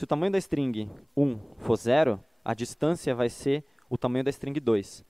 Se o tamanho da string 1 for 0, a distância vai ser o tamanho da string 2.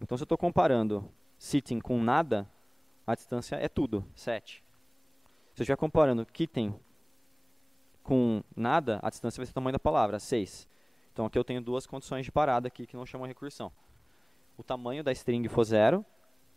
Então, se eu estou comparando sitting com nada, a distância é tudo, 7. Se eu estiver comparando kitten com nada, a distância vai ser o tamanho da palavra, 6. Então, aqui eu tenho duas condições de parada aqui que não chamam recursão. O tamanho da string for 0,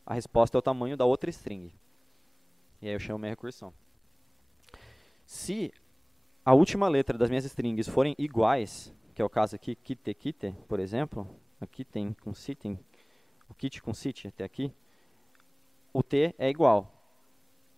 a resposta é o tamanho da outra string. E aí eu chamo minha recursão. Se a última letra das minhas strings forem iguais, que é o caso aqui, kite, kite, por exemplo, aqui tem com sitting, o kit com sit até aqui, o t é igual.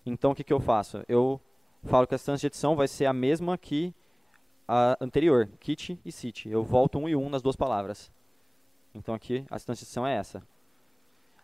Então, o que, que eu faço? Eu falo que a distância de edição vai ser a mesma que a anterior, kit e sit. Eu volto um e um nas duas palavras. Então, aqui a distância de edição é essa.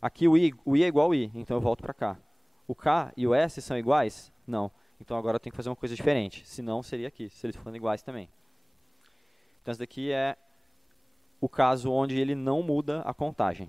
Aqui o i, o i é igual ao i, então eu volto para cá. O k e o s são iguais? Não. Então agora eu tenho que fazer uma coisa diferente. Se não, seria aqui, se eles forem iguais também. Então esse daqui é o caso onde ele não muda a contagem.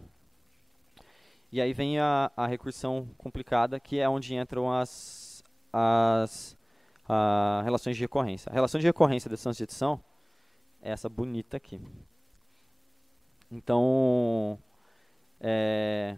E aí vem a, a recursão complicada, que é onde entram as, as a, relações de recorrência. A relação de recorrência da distância de edição é essa bonita aqui. Então, é,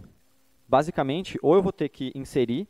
basicamente, ou eu vou ter que inserir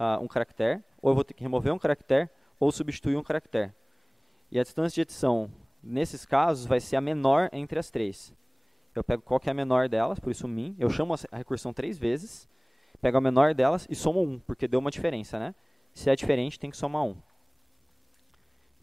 uh, um caractere, ou eu vou ter que remover um caractere, ou substituir um caractere. E a distância de edição, nesses casos, vai ser a menor entre as três. Eu pego qual que é a menor delas, por isso min, eu chamo a recursão três vezes, pego a menor delas e somo um, porque deu uma diferença, né? Se é diferente, tem que somar um.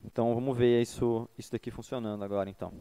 Então, vamos ver isso, isso daqui funcionando agora, então.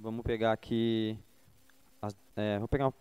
Vamos pegar aqui, as, é, vou pegar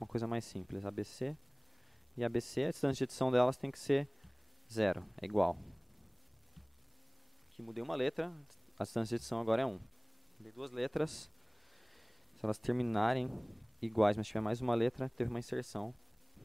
uma coisa mais simples, ABC e ABC, a distância de edição delas tem que ser zero, é igual. Aqui mudei uma letra, a distância de edição agora é 1. Mudei duas letras, se elas terminarem iguais, mas tiver mais uma letra, teve uma inserção,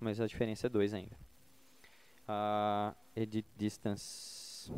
mas a diferença é 2 ainda. Uh, edit distance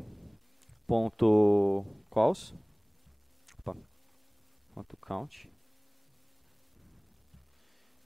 ponto calls quanto count.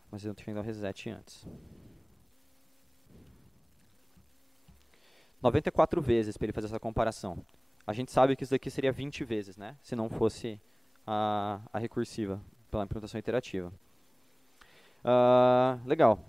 Mas eu tenho que dar o reset antes. 94 vezes para ele fazer essa comparação. A gente sabe que isso daqui seria 20 vezes, né? Se não fosse a, a recursiva, pela implementação iterativa. Uh, legal.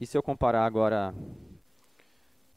E se eu comparar agora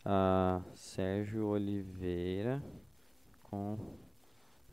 uh, Sérgio Oliveira com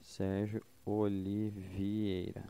Sérgio Oliveira.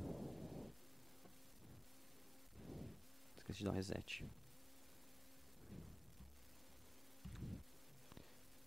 Esqueci de dar um reset.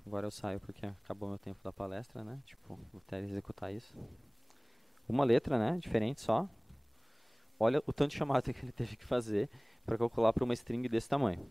Agora eu saio porque acabou meu tempo da palestra, né? Tipo, até executar isso. Uma letra, né? Diferente só. Olha o tanto de chamada que ele teve que fazer para calcular para uma string desse tamanho.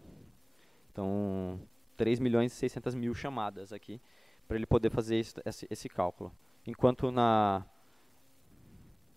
Então, 3 milhões e 600 mil chamadas aqui para ele poder fazer esse, esse cálculo. Enquanto na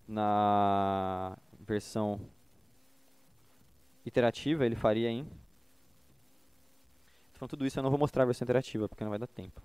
na versão iterativa ele faria em então tudo isso eu não vou mostrar a versão interativa porque não vai dar tempo.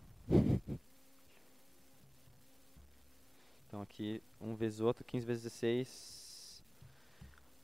Então aqui 1 vezes outro 15 vezes 16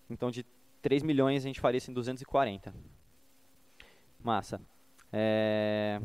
então de 3 milhões a gente faria isso em 240 massa. É...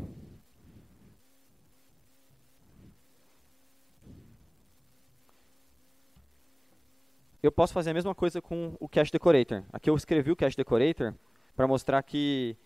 eu posso fazer a mesma coisa com o Cache Decorator. Aqui eu escrevi o Cache Decorator para mostrar que,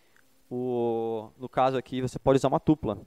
o, no caso aqui, você pode usar uma tupla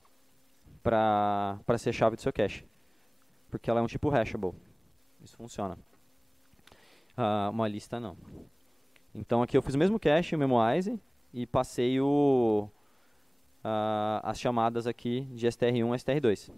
para ser a chave do seu cache. Porque ela é um tipo hashable. Isso funciona. Uh, uma lista não. Então aqui eu fiz o mesmo cache, o memorize, e passei o, uh, as chamadas aqui de str1 a str2.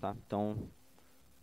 Tá? Então,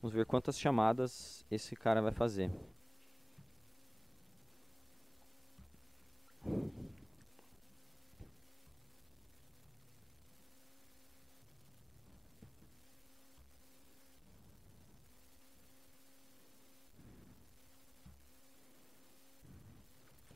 Vamos ver quantas chamadas esse cara vai fazer.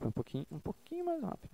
um pouquinho, um pouquinho mais rápido.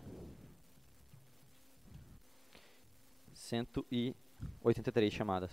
183 chamadas.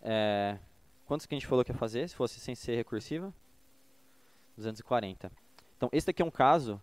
É, Quantos que a gente falou que ia fazer, se fosse sem ser recursiva? 240. Então, esse daqui é um caso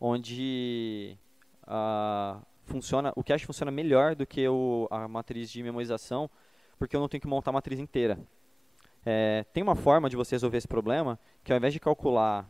onde uh, funciona, o cache funciona melhor do que o, a matriz de memorização, porque eu não tenho que montar a matriz inteira. É, tem uma forma de você resolver esse problema, que ao invés de calcular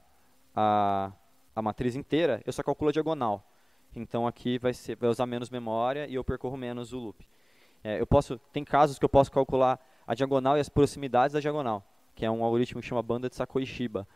a, a matriz inteira, eu só calculo a diagonal. Então aqui vai, ser, vai usar menos memória e eu percorro menos o loop. É, eu posso, tem casos que eu posso calcular a diagonal e as proximidades da diagonal, que é um algoritmo que chama banda de Sakoi-Shiba,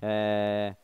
é,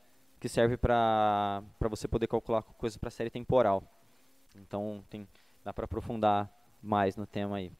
que serve para você poder calcular coisas para série temporal. Então, tem, dá para aprofundar mais no tema aí.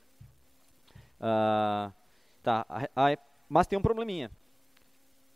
Uh, tá, a, a, mas tem um probleminha.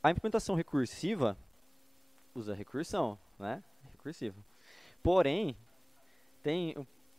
A implementação recursiva usa recursão, né? Recursiva. Porém, tem,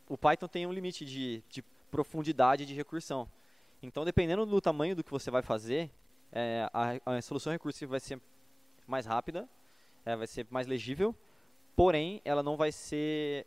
o Python tem um limite de, de profundidade de recursão. Então, dependendo do tamanho do que você vai fazer, é, a, a, solução recursiva vai ser mais rápida, é, vai ser mais legível, porém, ela não vai ser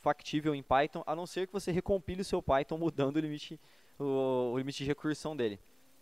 factível em Python, a não ser que você recompile o seu Python mudando o limite o, o limite de recursão dele.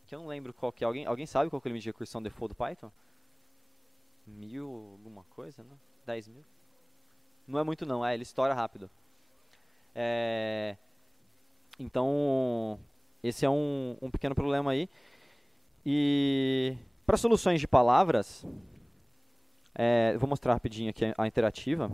Que eu não lembro qual que é. Alguém, alguém sabe qual que é o limite de recursão default do Python? Mil alguma coisa, né? Dez mil? Não é muito não, é, ele estoura rápido. É, então, esse é um, um pequeno problema aí. E para soluções de palavras, é, vou mostrar rapidinho aqui a, interativa.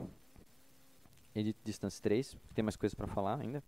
Edit Distance 3, tem mais coisas para falar ainda.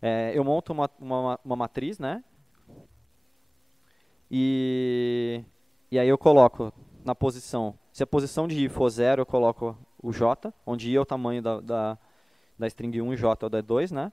É, eu monto uma, uma, uma, matriz, né? E, e aí eu coloco na posição, se a posição de i for 0, eu coloco o j, onde i é o tamanho da, da, da string 1 e j é o da 2, né?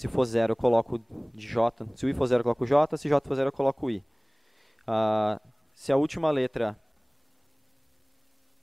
Se for 0, eu coloco de j. Se o i for 0, eu coloco j. Se j for 0, eu coloco i. Uh, se a última letra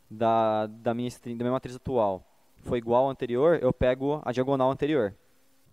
da, da, minha string, da minha matriz atual for igual à anterior, eu pego a diagonal anterior,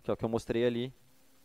que é o que eu mostrei ali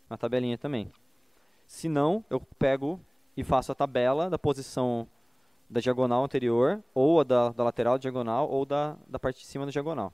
na tabelinha também. Se não, eu pego e faço a tabela da posição da diagonal anterior, ou a da, da lateral diagonal, ou da, da parte de cima da diagonal.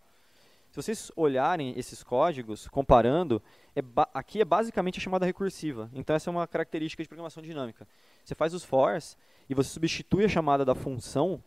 Se vocês olharem esses códigos, comparando, é aqui é basicamente a chamada recursiva. Então essa é uma característica de programação dinâmica. Você faz os fors e você substitui a chamada da função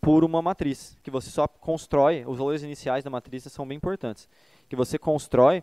por uma matriz, que você só constrói, os valores iniciais da matriz são bem importantes, que você constrói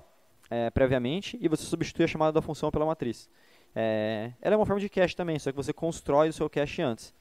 é, previamente e você substitui a chamada da função pela matriz. É, ela é uma forma de cache também, só que você constrói o seu cache antes.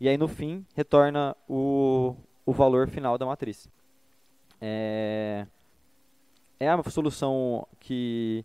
E aí no fim retorna o, o valor final da matriz. É, é uma solução que,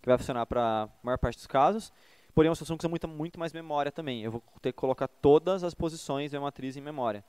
que vai funcionar para a maior parte dos casos, porém é uma solução que usa muito, muito mais memória também. Eu vou ter que colocar todas as posições da matriz em memória.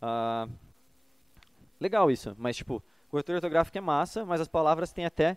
Uh, legal isso, mas tipo, corretor ortográfico é massa, mas as palavras têm até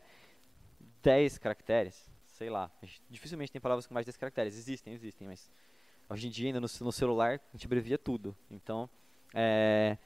10 caracteres, sei lá. Dificilmente tem palavras com mais de 10 caracteres. Existem, existem, mas hoje em dia ainda no, no celular a gente abrevia tudo. Então, é,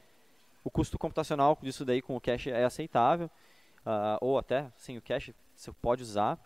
o custo computacional disso daí com o cache é aceitável, uh, ou até sem o cache você pode usar.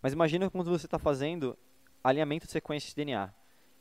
Mas imagina quando você está fazendo alinhamento de sequências de DNA,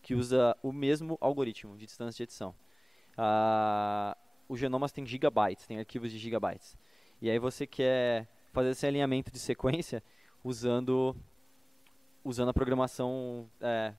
que usa o mesmo algoritmo de distância de edição. Uh, os genomas têm gigabytes, tem arquivos de gigabytes. E aí você quer fazer esse alinhamento de sequência usando usando a programação é,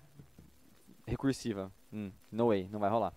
recursiva. Hum, no way, não vai rolar.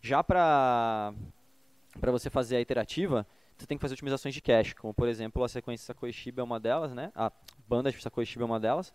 Já para para você fazer a iterativa, você tem que fazer otimizações de cache, como por exemplo a sequência Sakoishiba é uma delas, né? A banda de Sakoishiba é uma delas,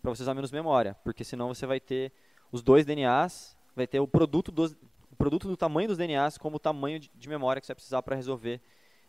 para você usar menos memória, porque senão você vai ter os dois DNAs, vai ter o produto dos, o produto do tamanho dos DNAs como o tamanho de, de memória que você vai precisar para resolver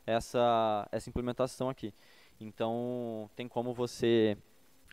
essa, essa implementação aqui. Então, tem como você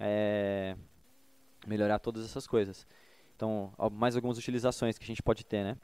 é, melhorar todas essas coisas. Então, mais algumas utilizações que a gente pode ter, né?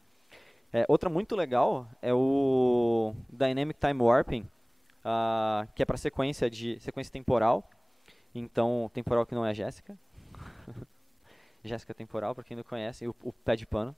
É, outra muito legal é o Dynamic Time Warping, uh, que é para sequência de sequência temporal. Então, temporal que não é Jéssica. Jéssica temporal, para quem não conhece, o, o pé de pano.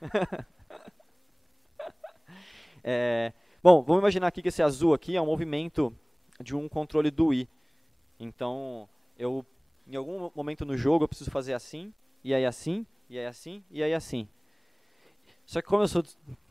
é, bom, vamos imaginar aqui que esse azul aqui é um movimento de um controle do I. Então, eu em algum momento no jogo eu preciso fazer assim, e aí assim, e aí assim, e aí assim. Só que como eu sou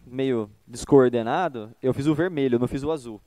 meio descoordenado, eu fiz o vermelho, não fiz o azul.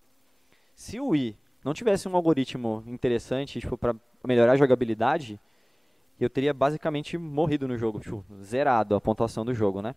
Se o I não tivesse um algoritmo interessante tipo, para melhorar a jogabilidade, eu teria basicamente morrido no jogo, tipo, zerado a pontuação do jogo, né?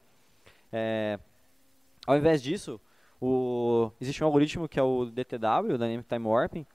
É, ao invés disso, o, existe um algoritmo que é o DTW, Dynamic Time Warping,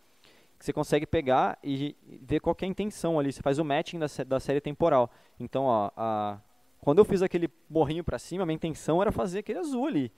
que você consegue pegar e ver qual é a intenção ali. Você faz o matching da, da série temporal. Então, ó, a, quando eu fiz aquele morrinho para cima, a minha intenção era fazer aquele azul ali.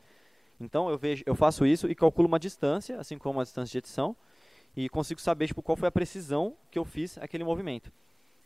Então, eu, vejo, eu faço isso e calculo uma distância, assim como a distância de edição, e consigo saber tipo, qual foi a precisão que eu fiz aquele movimento.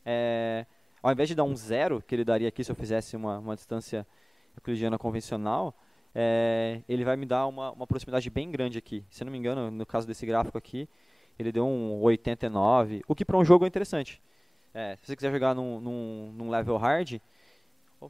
É, ao invés de dar um zero, que ele daria aqui se eu fizesse uma, uma distância euclidiana convencional, é, ele vai me dar uma, uma proximidade bem grande aqui. Se eu não me engano, no caso desse gráfico aqui, ele deu um 89, o que para um jogo é interessante. É, se você quiser jogar num, num, num level hard,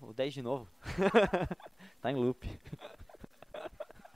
o 10 de novo, tá em loop.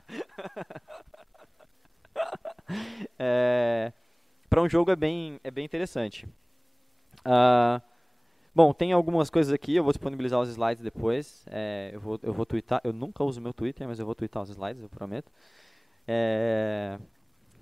é, para um jogo é bem, é bem interessante. Uh, Bom, tem algumas coisas aqui, eu vou disponibilizar os slides depois. É, eu, vou, eu vou twittar, eu nunca uso meu Twitter, mas eu vou twittar os slides, eu prometo. É,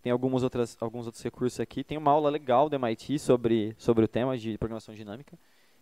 tem algumas outras, alguns outros recursos aqui. Tem uma aula legal do MIT sobre, sobre o tema de programação dinâmica.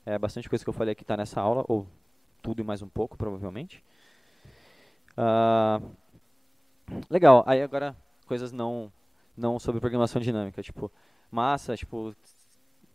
É, bastante coisa que eu falei aqui está nessa aula, ou tudo e mais um pouco, provavelmente. Ah, legal, aí agora coisas não, não sobre programação dinâmica, tipo, massa, tipo,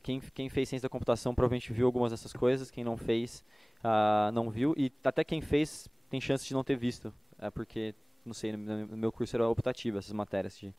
quem, quem fez ciência da computação provavelmente viu algumas dessas coisas, quem não fez, ah, não viu, e até quem fez tem chance de não ter visto, é porque, não sei, no, meu curso era optativo essas matérias de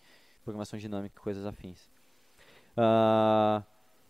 programação dinâmica e coisas afins. Ah,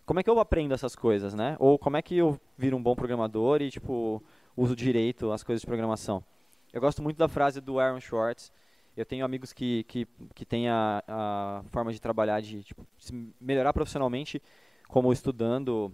como é que eu aprendo essas coisas, né? Ou como é que eu viro um bom programador e, tipo, uso direito as coisas de programação? Eu gosto muito da frase do Aaron Schwartz. Eu tenho amigos que, que, que têm a, a forma de trabalhar, de tipo, se melhorar profissionalmente, como estudando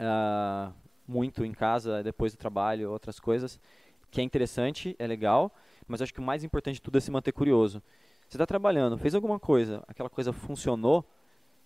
ah, muito em casa, depois do trabalho, outras coisas, que é interessante, é legal, mas acho que o mais importante de tudo é se manter curioso. Você está trabalhando, fez alguma coisa, aquela coisa funcionou,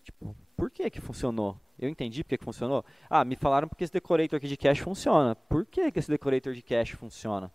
tipo, por que que funcionou? Eu entendi porque que funcionou. Ah, me falaram porque esse decorator aqui de cache funciona. Por que que esse decorator de cache funciona?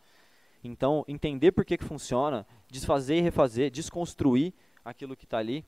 Então, entender por que, que funciona, desfazer e refazer, desconstruir aquilo que está ali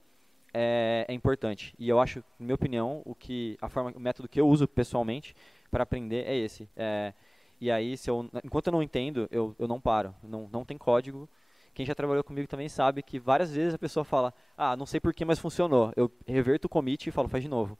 é, é, importante. E eu acho, na minha opinião, o, que, a forma, o método que eu uso pessoalmente para aprender é esse. É, e aí, se eu, enquanto eu não entendo, eu, eu não paro. Não, não tem código. Quem já trabalhou comigo também sabe que várias vezes a pessoa fala, ah, não sei porquê, mas funcionou. Eu reverto o commit e falo, faz de novo.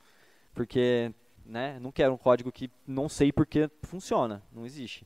Porque né, não quero um código que não sei porque funciona. Não existe.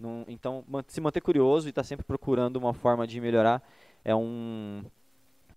Não, então, se manter curioso e estar tá sempre procurando uma forma de melhorar é, um,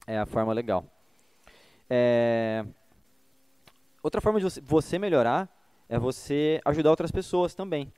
é a forma legal. É, outra forma de você melhorar é você ajudar outras pessoas também.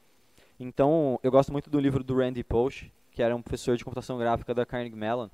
Então, eu gosto muito do livro do Randy Post, que era um professor de computação gráfica da Carnegie Mellon,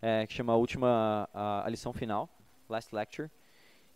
é, que chama a última a, a lição final, Last Lecture.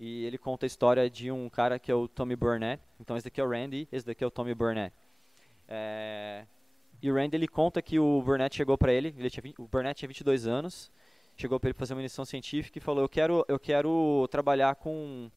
E ele conta a história de um cara que é o Tommy Burnett. Então, esse daqui é o Randy, esse daqui é o Tommy Burnett. É, e o Randy ele conta que o Burnett chegou para ele, ele tinha, o Burnett tinha 22 anos, chegou para ele fazer uma missão científica e falou: Eu quero, eu quero trabalhar com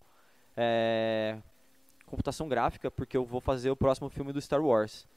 é, computação gráfica porque eu vou fazer o próximo filme do Star Wars.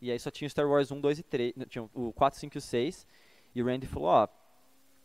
E aí só tinha Star Wars 1, 2 e 3, tinha o 4, 5 e o 6. E o Randy falou: Ó, oh,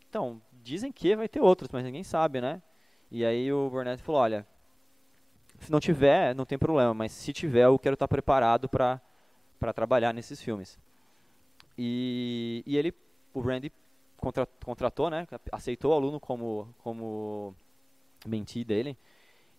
então, dizem que vai ter outros, mas ninguém sabe, né? E aí o Burnett falou: Olha, se não tiver, não tem problema, mas se tiver, eu quero estar preparado para para trabalhar nesses filmes. E, e ele, o Randy contra, contratou, né, aceitou o aluno como, como mentee dele.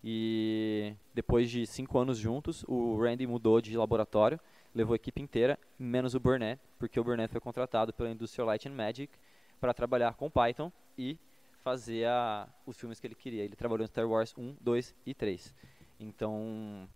E depois de cinco anos juntos, o Randy mudou de laboratório, levou a equipe inteira, menos o Burnett, porque o Burnett foi contratado pela Industrial Light and Magic para trabalhar com Python e fazer a, os filmes que ele queria. Ele trabalhou em Star Wars 1, 2 e 3. Então...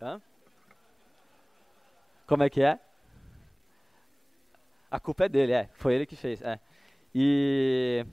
Hã? Como é que é? A culpa é dele, é. Foi ele que fez, é. E,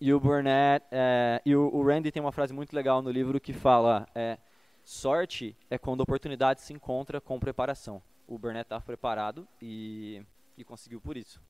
e o Burnett, é, e o, o, Randy tem uma frase muito legal no livro que fala, é, sorte é quando a oportunidade se encontra com preparação. O Burnett estava preparado e, e conseguiu por isso.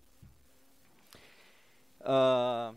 Uh,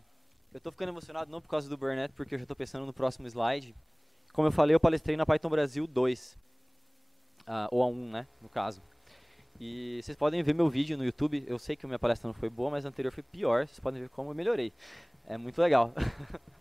eu estou ficando emocionado não por causa do Burnett, porque eu já estou pensando no próximo slide. Como eu falei, eu palestrei na Python Brasil 2 uh, ou a 1, né, no caso. E vocês podem ver meu vídeo no YouTube. Eu sei que a minha palestra não foi boa, mas a anterior foi pior. Vocês podem ver como eu melhorei. É muito legal.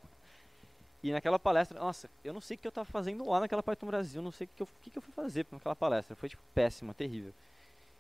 e naquela palestra, nossa, eu não sei o que eu estava fazendo lá naquela Python Brasil. Não sei o que eu, que, eu fui fazer naquela palestra. Foi tipo péssima, terrível.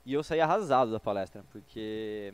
E eu saí arrasado da palestra, porque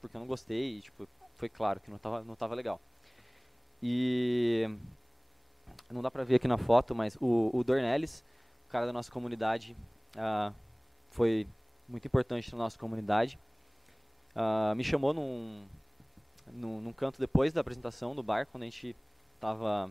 porque eu não gostei. E, tipo, foi claro que não estava não tava legal. E não dá pra ver aqui na foto, mas o, o Dornelles cara da nossa comunidade, uh, foi muito importante na nossa comunidade. Uh, me chamou num, num, num, canto depois da apresentação do bar, quando a gente estava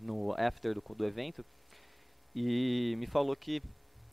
no after do, do evento, e me falou que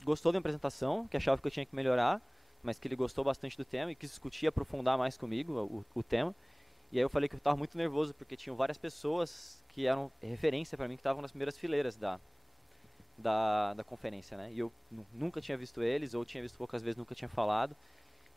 gostou da apresentação, que achava que eu tinha que melhorar, mas que ele gostou bastante do tema e quis discutir aprofundar mais comigo o, o tema. E aí eu falei que eu estava muito nervoso porque tinham várias pessoas que eram referência para mim que estavam nas primeiras fileiras da, da, da conferência, né? E eu nunca tinha visto eles, ou tinha visto poucas vezes, nunca tinha falado.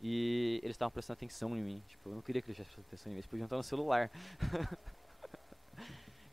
E eles estavam prestando atenção em mim. Tipo, eu não queria que eles prestassem atenção em mim, eles podiam estar no celular.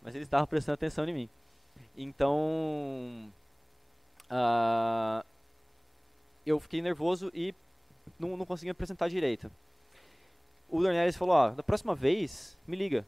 Mas eles estavam prestando atenção em mim. Então, uh, eu fiquei nervoso e não, não consegui apresentar direito. O Dornelles falou, ó, da próxima vez, me liga.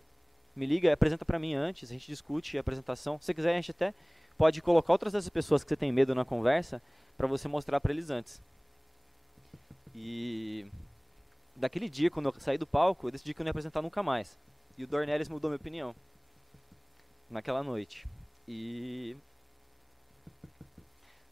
me liga apresenta para mim antes, a gente discute a apresentação. Se quiser, a gente até pode colocar outras dessas pessoas que você tem medo na conversa para você mostrar para eles antes. E daquele dia, quando eu saí do palco, eu decidi que eu não ia apresentar nunca mais. E o Dornelles mudou minha opinião naquela noite. E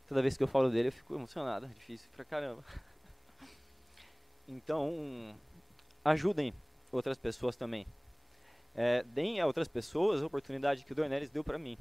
toda vez que eu falo dele, eu fico emocionado, é difícil pra caramba. Então, ajudem outras pessoas também. É, deem a outras pessoas a oportunidade que o Dornelles deu para mim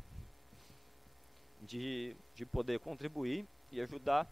de, de poder contribuir e ajudar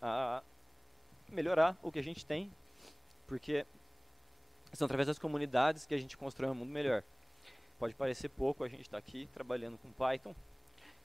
a melhorar o que a gente tem, porque são através das comunidades que a gente constrói um mundo melhor. Pode parecer pouco, a gente está aqui trabalhando com Python,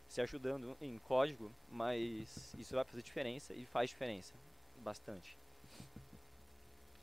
se ajudando em código, mas isso vai fazer diferença e faz diferença, bastante.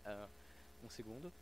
Uh, um segundo.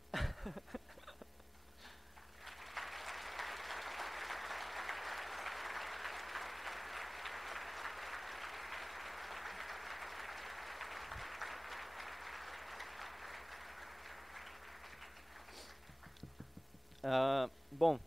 Uh, bom,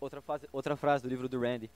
outra, fase, outra frase do livro do Randy.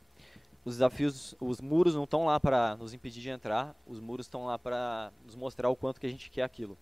Os desafios, os muros não estão lá para nos impedir de entrar, os muros estão lá para nos mostrar o quanto que a gente quer aquilo.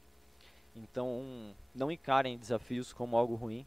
Então, não encarem desafios como algo ruim,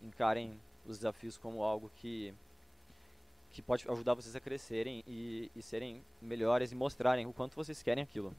encarem os desafios como algo que que pode ajudar vocês a crescerem e, e serem melhores e mostrarem o quanto vocês querem aquilo.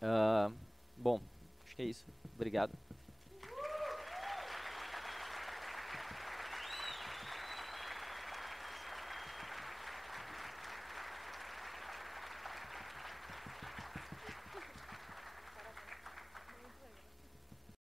Uh, bom, acho que é isso. Obrigado.